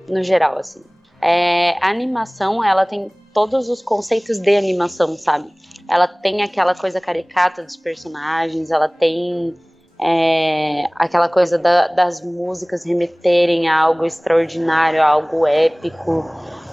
no geral, assim. É, a animação, ela tem todos os conceitos de animação, sabe? Ela tem aquela coisa caricata dos personagens, ela tem é, aquela coisa da, das músicas remeterem a algo extraordinário, a algo épico.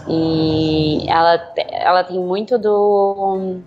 E ela, ela tem muito do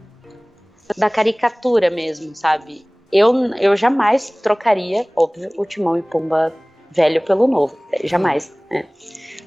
da caricatura mesmo, sabe? eu, eu jamais trocaria, óbvio, o Timão e Pumba velho pelo novo. Jamais. Né?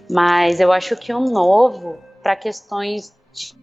Mas eu acho que o novo, para questões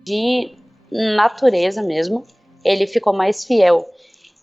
de natureza mesmo, ele ficou mais fiel.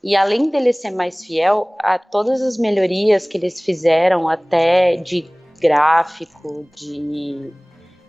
E além dele ser mais fiel, a todas as melhorias que eles fizeram, até de gráfico, de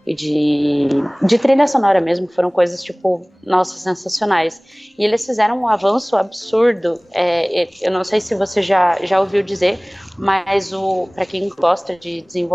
de, de trilha sonora mesmo, foram coisas tipo, nossa, sensacionais. E eles fizeram um avanço absurdo. É, é eu não sei se você já, já ouviu dizer, mas para quem gosta de, de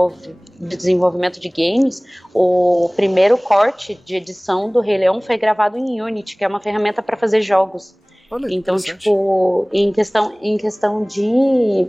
desenvolvimento de games, o primeiro corte de edição do Rei Leão foi gravado em Unity, que é uma ferramenta para fazer jogos. Olha, então, tipo, em questão, em questão de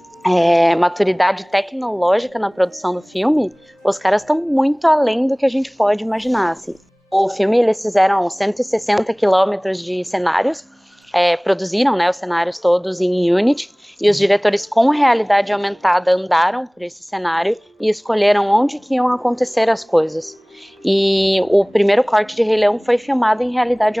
é, maturidade tecnológica na produção do filme, os caras estão muito além do que a gente pode imaginar. Assim. O filme eles fizeram 160 quilômetros de cenários, é, produziram né, os cenários todos em Unity, e os diretores com realidade aumentada andaram por esse cenário e escolheram onde que iam acontecer as coisas. E o primeiro corte de Rei Leão foi filmado em realidade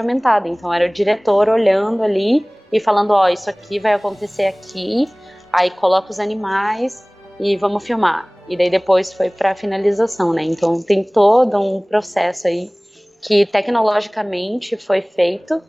aumentada, então era o diretor olhando ali e falando, ó, oh, isso aqui vai acontecer aqui, aí coloca os animais e vamos filmar. E daí depois foi para finalização, né? Então tem todo um processo aí que tecnologicamente foi feito.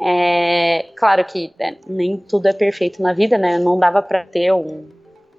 É, claro que é, nem tudo é perfeito na vida, né? Não dava para ter um,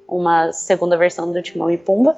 uma segunda versão do Timão e Pumba,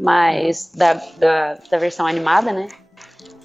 mas da, da, da, versão animada, né?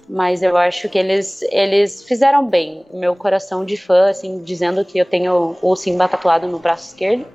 Mas eu acho que eles, eles fizeram bem. Meu coração de fã, assim, dizendo que eu tenho o Simba tatuado no braço esquerdo.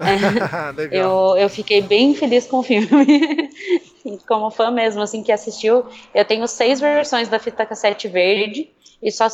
eu, eu fiquei bem feliz com o filme. Como fã mesmo, assim, que assistiu. Eu tenho seis versões da fita cassete verde e só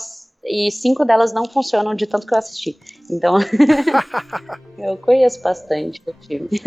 e cinco delas não funcionam de tanto que eu assisti. Então, eu conheço bastante o filme.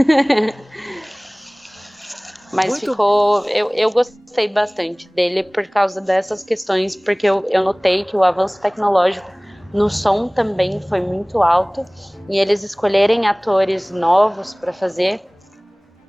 Mas Muito... ficou. Eu, eu gostei bastante dele por causa dessas questões, porque eu, eu notei que o avanço tecnológico no som também foi muito alto e eles escolherem atores novos para fazer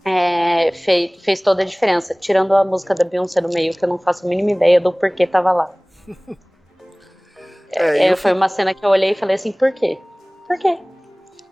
é, fez, fez toda a diferença. Tirando a música da Beyoncé no meio, que eu não faço a mínima ideia do porquê tava lá. é, é, foi uma cena que eu olhei e falei assim, por quê? Por quê?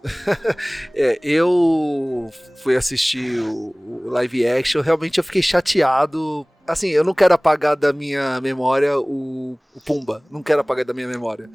é, eu fui assistir o, o, live action, realmente eu fiquei chateado. Assim, eu não quero apagar da minha memória o, o Pumba, não quero apagar da minha memória.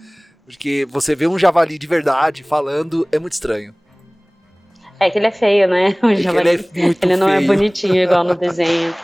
Porque você vê um javali de verdade falando é muito estranho. É que ele é feio, né? O é javali. Ele, é ele não é bonitinho igual no desenho.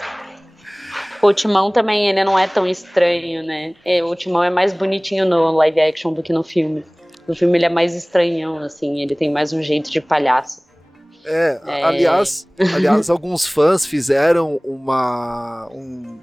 O Timão também, ele não é tão estranho, né? É, o Timão é mais bonitinho no live action do que no filme. No filme ele é mais estranhão, assim, ele tem mais um jeito de palhaço. É, é... aliás, aliás, alguns fãs fizeram uma um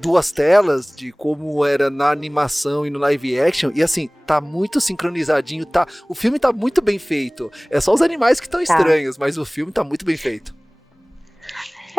duas telas de como era na animação e no live action. E assim, tá muito sincronizadinho, tá. O filme tá muito bem feito. É só os animais que estão tá. estranhos, mas o filme tá muito bem feito.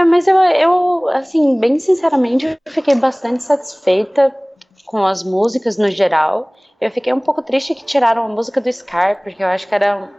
É, mas eu, eu, assim, bem sinceramente, eu fiquei bastante satisfeita com as músicas no geral. Eu fiquei um pouco triste que tiraram a música do Scar, porque eu acho que era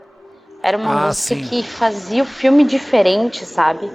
era uma ah, música sim. que fazia o filme diferente, sabe?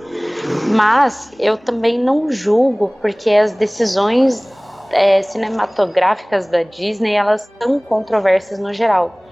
Mas eu também não julgo, porque as decisões é, cinematográficas da Disney elas são controversas no geral.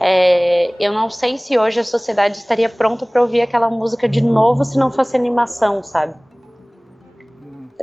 É, eu não sei se hoje a sociedade estaria pronta para ouvir aquela música de novo se não fosse animação, sabe?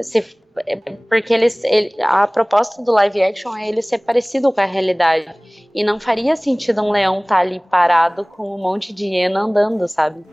Se é, porque eles, ele, a proposta do live action é ele ser parecido com a realidade. E não faria sentido um leão estar tá ali parado com um monte de hiena andando, sabe?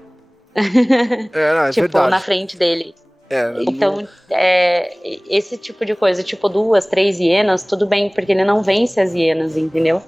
É, não, é tipo, verdade. na frente dele. É, então, é, esse tipo de coisa, tipo duas, três hienas, tudo bem, porque ele não vence as hienas, entendeu?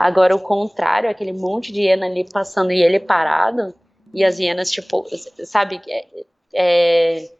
Agora, o contrário, aquele monte de hiena ali passando e ele parado, e as hienas, tipo, sabe, é, é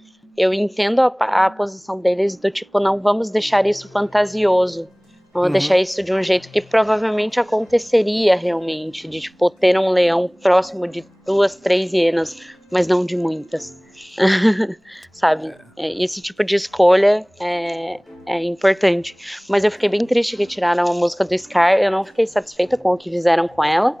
eu entendo a, a, posição deles do tipo, não vamos deixar isso fantasioso. Vamos uhum. deixar isso de um jeito que provavelmente aconteceria realmente, de tipo ter um leão próximo de duas, três hienas, mas não de muitas. Sabe? É. Esse tipo de escolha é, é importante. Mas eu fiquei bem triste que tiraram a música do Scar. Eu não fiquei satisfeita com o que fizeram com ela,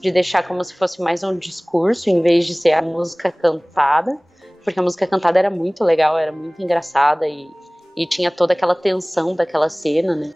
de deixar como se fosse mais um discurso em vez de ser a música cantada porque a música cantada era muito legal, era muito engraçada e, e tinha toda aquela tensão daquela cena, né?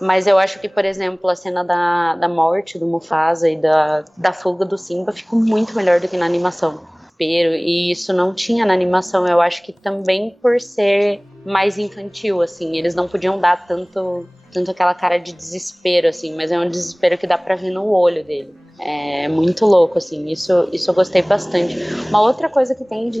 Mas eu acho que, por exemplo, a cena da, da morte do Mufasa e da, da fuga do Simba ficou muito melhor do que na animação. E isso não tinha na animação, eu acho que também por ser mais infantil, assim, eles não podiam dar tanto, tanto aquela cara de desespero, assim, mas é um desespero que dá pra ver no olho dele. É muito louco, assim, isso, isso eu gostei bastante. Uma outra coisa que tem de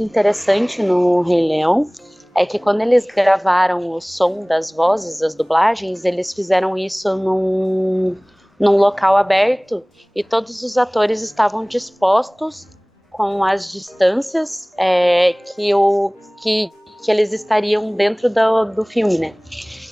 interessante no Rei Leão é que quando eles gravaram o som das vozes, das dublagens, eles fizeram isso num, num local aberto e todos os atores estavam dispostos com as distâncias é, que, o, que, que eles estariam dentro do, do filme, né?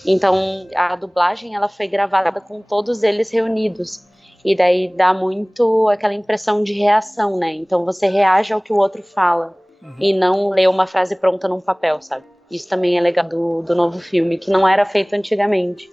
Então a dublagem ela foi gravada com todos eles reunidos e daí dá muito aquela impressão de reação, né? Então você reage ao que o outro fala uhum. e não lê uma frase pronta num papel, sabe? Isso também é legal do, do novo filme, que não era feito antigamente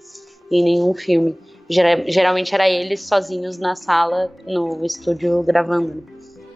em nenhum filme. geralmente era eles sozinhos na sala, no estúdio gravando.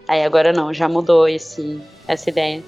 Aí agora não, já mudou esse, essa ideia.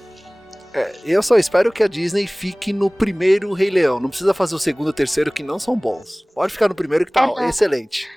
É, eu só espero que a Disney fique no primeiro Rei Leão. Não precisa fazer o segundo e o terceiro, que não são bons. Pode ficar no primeiro, que tá é, excelente.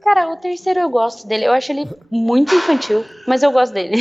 Cara, o terceiro eu gosto dele. Eu acho ele muito infantil, mas eu gosto dele.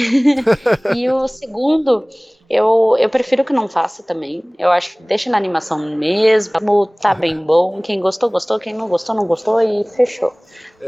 e o segundo, eu, eu prefiro que não faça também. Eu acho que deixa na animação mesmo, tá bem bom. Quem gostou, gostou. Quem não gostou, não gostou e fechou.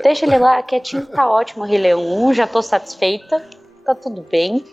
Deixa ele lá, quietinho, tá ótimo. Rei Leão 1, já tô satisfeita. Tá tudo bem.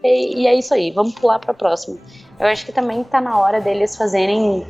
E, e é isso aí, vamos pular pra próxima. Eu acho que também tá na hora deles fazerem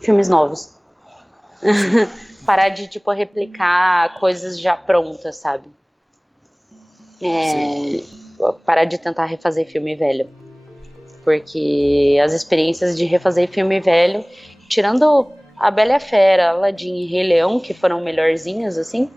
filmes novos. Parar de, tipo, replicar coisas já prontas, sabe? É, parar de tentar refazer filme velho porque as experiências de refazer filme velho, tirando a Bela e a Fera, Aladdin e Rei Leão, que foram melhorzinhas, assim,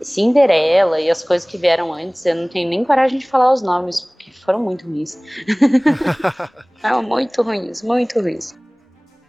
Cinderela e as coisas que vieram antes, eu não tenho nem coragem de falar os nomes, porque foram muito ruins. foram muito ruins, muito ruins.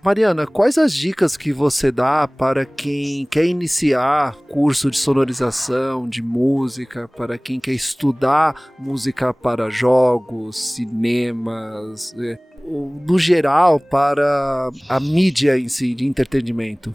Mariana, quais as dicas que você dá para quem quer iniciar curso de sonorização, de música, para quem quer estudar música para jogos, cinemas, é, no geral, para a mídia em si, de entretenimento?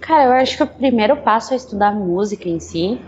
Cara, eu acho que o primeiro passo é estudar música em si.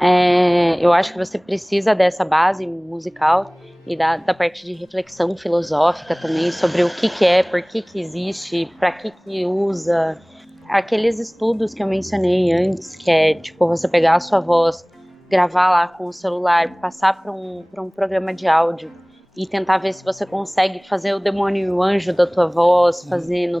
É, eu acho que você precisa dessa base musical e da, da parte de reflexão filosófica também sobre o que, que é, por que, que existe, para que, que usa. Aqueles estudos que eu mencionei antes, que é tipo você pegar a sua voz, gravar lá com o celular, passar para um, um programa de áudio e tentar ver se você consegue fazer o demônio e o anjo da tua voz, uhum. fazer no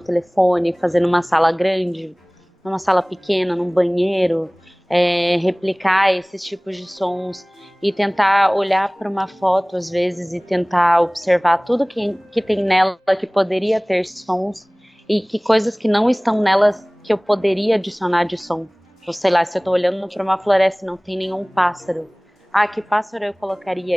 telefone, fazer numa sala grande, numa sala pequena, num banheiro, é, replicar esses tipos de sons e tentar olhar para uma foto às vezes e tentar observar tudo que, que tem nela que poderia ter sons e que coisas que não estão nelas que eu poderia adicionar de som. Ou sei lá, se eu estou olhando para uma floresta e não tem nenhum pássaro, ah, que pássaro eu colocaria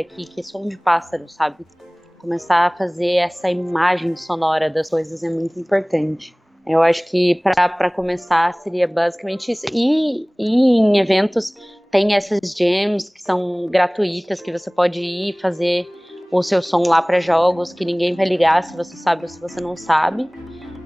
aqui? Que som de pássaro, sabe? Começar a fazer essa imagem sonora das coisas é muito importante. Eu acho que para começar seria basicamente isso. E, e em eventos tem essas jams que são gratuitas, que você pode ir fazer o seu som lá para jogos, que ninguém vai ligar se você sabe ou se você não sabe.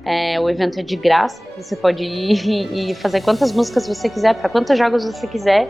É, o evento é de graça, você pode ir e fazer quantas músicas você quiser, para quantos jogos você quiser.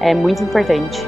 É muito importante.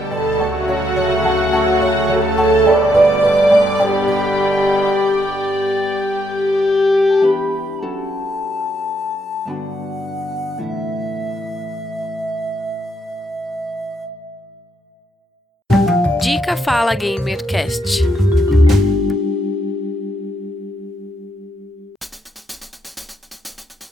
Fala Gamercast.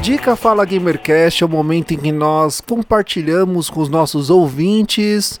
Dica Fala Gamercast é o momento em que nós compartilhamos com os nossos ouvintes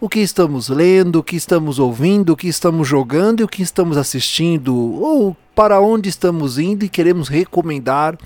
o que estamos lendo, o que estamos ouvindo, o que estamos jogando e o que estamos assistindo, ou para onde estamos indo e queremos recomendar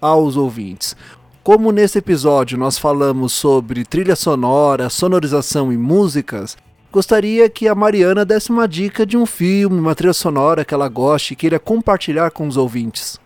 aos ouvintes. Como nesse episódio nós falamos sobre trilha sonora, sonorização e músicas, gostaria que a Mariana desse uma dica de um filme, uma trilha sonora que ela goste e queira compartilhar com os ouvintes.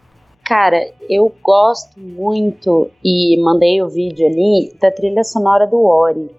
Cara, eu gosto muito e mandei o vídeo ali da trilha sonora do Ori.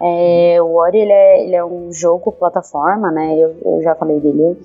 É, o Ori ele é, ele é um jogo plataforma, né? Eu, eu já falei dele.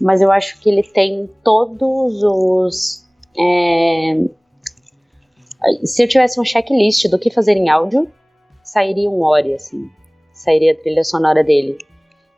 Mas eu acho que ele tem todos os. É, se eu tivesse um checklist do que fazer em áudio, sairia um Ori, assim. Sairia a trilha sonora dele.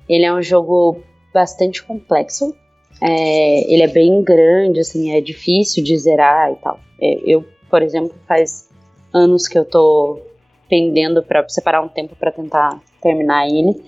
Ele é um jogo bastante complexo. É, ele é bem grande, assim, é difícil de zerar e tal. É, eu, por exemplo, faz anos que eu tô pendendo para separar um tempo para tentar terminar ele.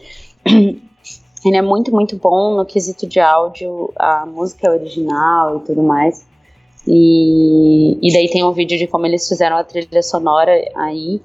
Ele é muito, muito bom no quesito de áudio, a música é original e tudo mais. E, e daí tem um vídeo de como eles fizeram a trilha sonora aí,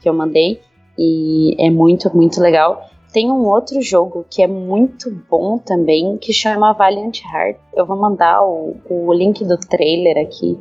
que eu mandei. E é muito, muito legal. Tem um outro jogo que é muito bom também, que chama Valiant Heart. Eu vou mandar o, o link do trailer aqui,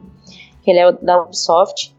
que ele é da Ubisoft.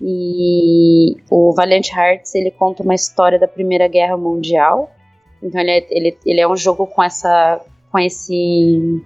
E o Valiant Hearts ele conta uma história da Primeira Guerra Mundial. Então ele é, ele, ele é um jogo com essa com esse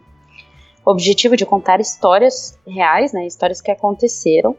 objetivo de contar histórias reais, né, histórias que aconteceram.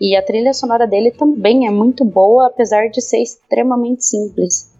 E a trilha sonora dele também é muito boa, apesar de ser extremamente simples.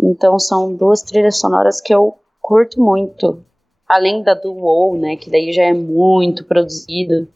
Então são duas trilhas sonoras que eu curto muito. Além da do WoW, né, que daí já é muito produzido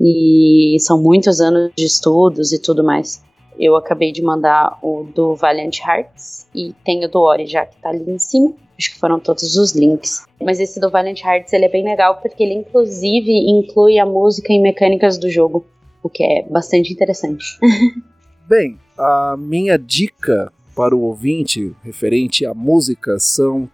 e são muitos anos de estudos e tudo mais. Eu acabei de mandar o do Valiant Hearts e tem o do Ori já que tá ali em cima. Acho que foram todos os links. Mas esse do Valiant Hearts ele é bem legal porque ele inclusive inclui a música e mecânicas do jogo, o que é bastante interessante. Bem, a minha dica para o ouvinte referente à música são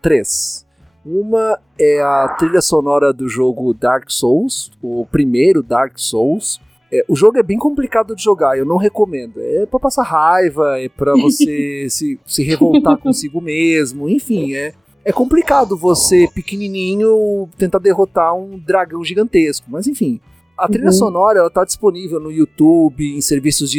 três. Uma é a trilha sonora do jogo Dark Souls, o primeiro Dark Souls. É, o jogo é bem complicado de jogar, eu não recomendo. É para passar raiva, é para você se, se revoltar consigo mesmo, enfim, é, é complicado você, pequenininho, tentar derrotar um dragão gigantesco. Mas enfim, a trilha uhum. sonora ela tá disponível no YouTube, em serviços de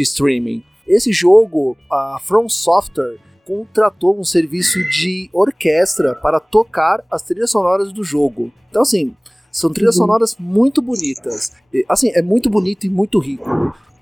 streaming. Esse jogo, a From Software, contratou um serviço de orquestra para tocar as trilhas sonoras do jogo. Então, assim, são trilhas uhum. sonoras muito bonitas. E, assim, é muito bonito e muito rico.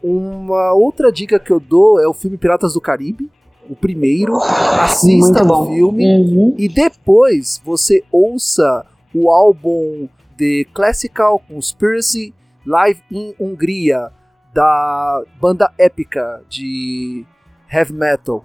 Uma outra dica que eu dou é o filme Piratas do Caribe. O primeiro, assista o filme uhum. e depois você ouça o álbum The Classical Conspiracy Live in Hungria da banda épica de heavy metal.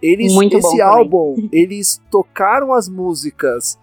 Eles, Muito esse álbum, eles tocaram as músicas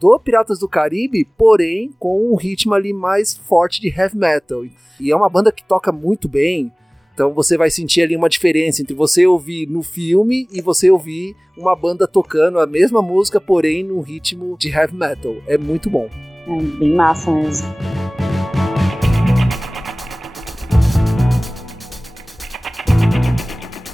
do Piratas do Caribe, porém com um ritmo ali mais forte de heavy metal. E é uma banda que toca muito bem. Então você vai sentir ali uma diferença entre você ouvir no filme e você ouvir uma banda tocando a mesma música, porém num ritmo de heavy metal. É muito bom. É bem massa mesmo.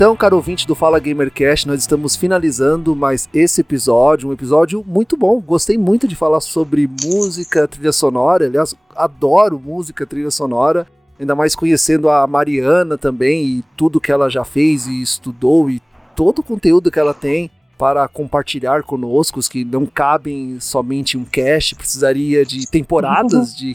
Então, caro ouvinte do Fala Gamercast, nós estamos finalizando mais esse episódio, um episódio muito bom. Gostei muito de falar sobre música, trilha sonora. Aliás, adoro música, trilha sonora. Ainda mais conhecendo a Mariana também e tudo que ela já fez e estudou e todo o conteúdo que ela tem para compartilhar conosco, que não cabem somente um cast, precisaria de temporadas de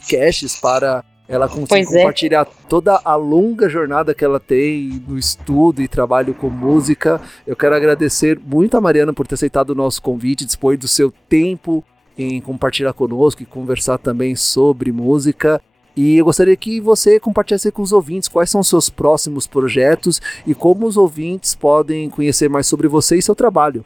caches para ela consegue é. compartilhar é. toda a longa jornada que ela tem no estudo e trabalho com música. Eu quero agradecer muito a Mariana por ter aceitado o nosso convite, dispor do seu tempo em compartilhar conosco e conversar também sobre música. E eu gostaria que você compartilhasse com os ouvintes quais são os seus próximos projetos e como os ouvintes podem conhecer mais sobre você e seu trabalho.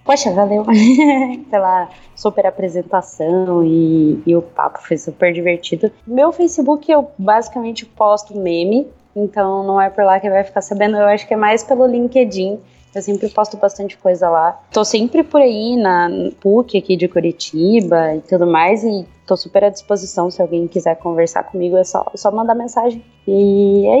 Poxa, valeu pela super apresentação e, e o papo foi super divertido. Meu Facebook eu basicamente posto meme, então não é por lá que vai ficar sabendo, eu acho que é mais pelo LinkedIn. Eu sempre posto bastante coisa lá. Tô sempre por aí na PUC aqui de Curitiba e tudo mais. E tô super à disposição se alguém quiser conversar comigo, é só, só mandar mensagem. E é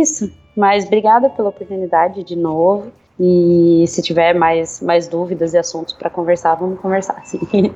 isso. Mas obrigada pela oportunidade de novo. E se tiver mais, mais dúvidas e assuntos para conversar, vamos conversar, sim.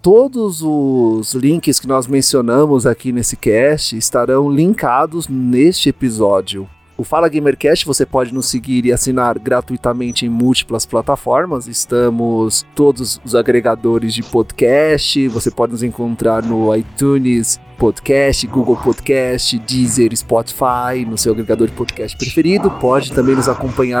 Todos os links que nós mencionamos aqui nesse cast estarão linkados neste episódio. O Fala Gamercast você pode nos seguir e assinar gratuitamente em múltiplas plataformas. Estamos todos os agregadores de podcast. Você pode nos encontrar no iTunes Podcast, Google Podcast, Deezer, Spotify, no seu agregador de podcast preferido. Pode também nos acompanhar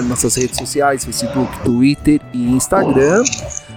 nas nossas redes sociais, Facebook, Twitter e Instagram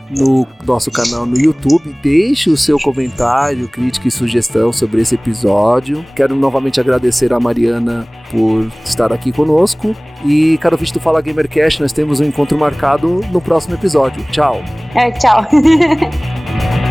no nosso canal no YouTube. Deixe o seu comentário, crítica e sugestão sobre esse episódio. Quero novamente agradecer a Mariana por estar aqui conosco. E, caro do Fala Gamercast, nós temos um encontro marcado no próximo episódio. Tchau. É, tchau.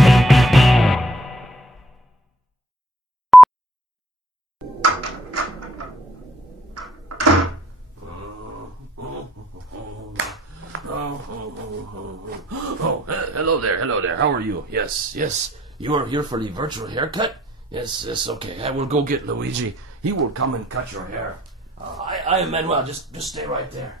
there. How are you? Yes, yes. You are here for the virtual haircut? Yes, yes. Okay, I will go get Luigi. He will come and cut your hair. Uh, I, I am Manuel. Just, just stay right there.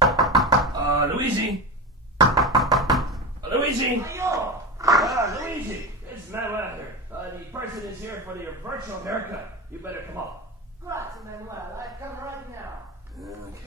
Uh, Luigi. Uh, Luigi. Uh, Luigi. It's Manuel here. Uh, the person is here for the virtual haircut. You better come up. Grazie, Manuel. I come right now. Okay.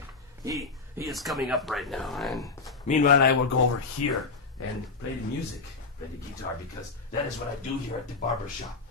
He he is coming up right now, and meanwhile I will go over here and play the music, play the guitar, because that is what I do here at the barber shop.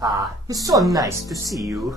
Ah, it's so nice to see you.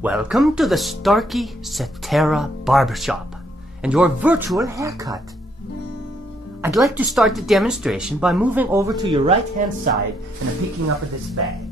Welcome to the Starkey Cetera Barbershop and your virtual haircut. I'd like to start the demonstration by moving over to your right hand side and picking up this bag.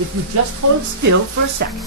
If you just hold still for a second,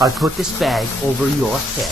I'll put this bag over your head.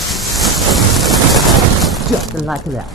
Just like that.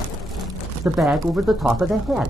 The bag over the top of the head.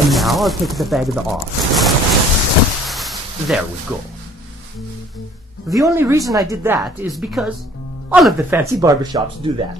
And now I'll take the bag off. There we go. The only reason I did that is because all of the fancy barbershops do that.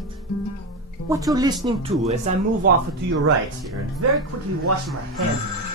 What you're listening to as I move off to your right here and very quickly wash my hands.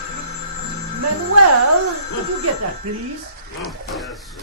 Manuel, could you get that, please? Yes.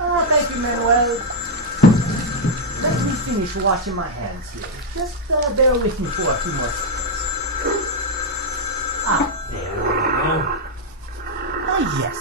Oh, thank you, Manuel. Let me finish washing my hands here. Just uh, bear with me for a few more seconds. Ah, there we go. Ah, yes.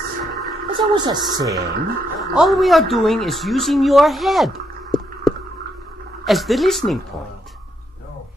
As I was uh, saying, all we are doing is using your head as the listening point.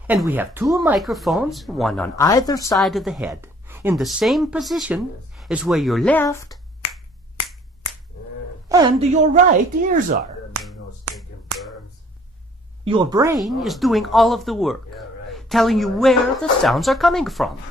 And we have two microphones, one on either side of the head, in the same position as where your left and your right ears are. Your brain is doing all of the work, telling you where the sounds are coming from.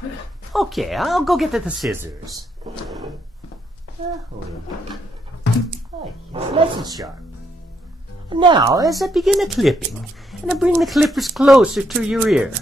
Okay, I'll go get the scissors. Ah, nice and sharp. Now, as I begin the clipping, and I bring the clippers closer to your ear,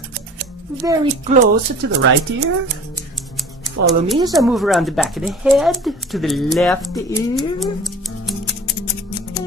very close to the right ear. Follow me as I move around the back of the head to the left ear,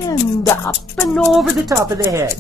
and up and over the top of the head.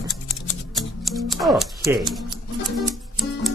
Okay.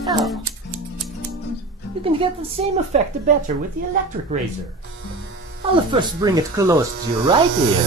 Now, you can get the same effect better with the electric razor. I'll first bring it close to your right ear.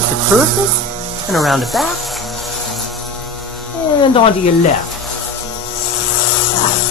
With the surface, and around the back, and onto your left.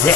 There.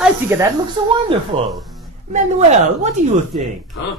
I think that looks wonderful. Manuel, what do you think? Huh?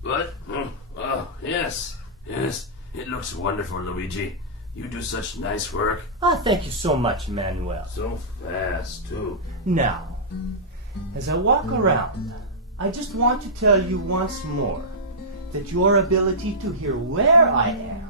What? Oh, oh, yes, yes. It looks wonderful, Luigi. You do such nice work. Ah, thank you so much, Manuel. So fast, too. Now, as I walk around, I just want to tell you once more that your ability to hear where I am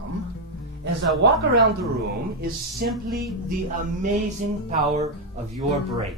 as I walk around the room is simply the amazing power of your brain.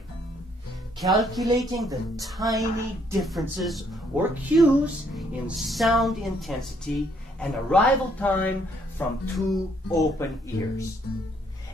Calculating the tiny differences or cues in sound intensity and arrival time from two open ears.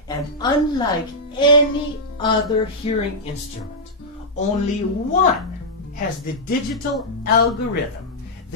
And unlike any other hearing instrument, only one has the digital algorithm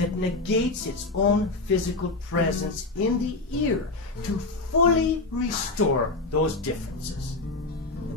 that negates its own physical presence in the ear to fully restore those differences.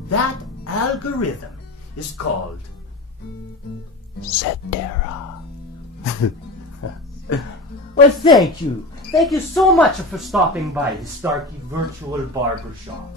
That algorithm is called Cetera. well, thank you. Thank you so much for stopping by the Starkey Virtual Barber Shop.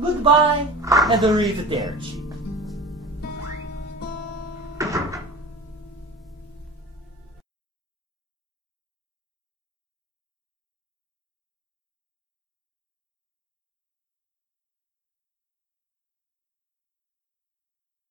Goodbye and arrivederci.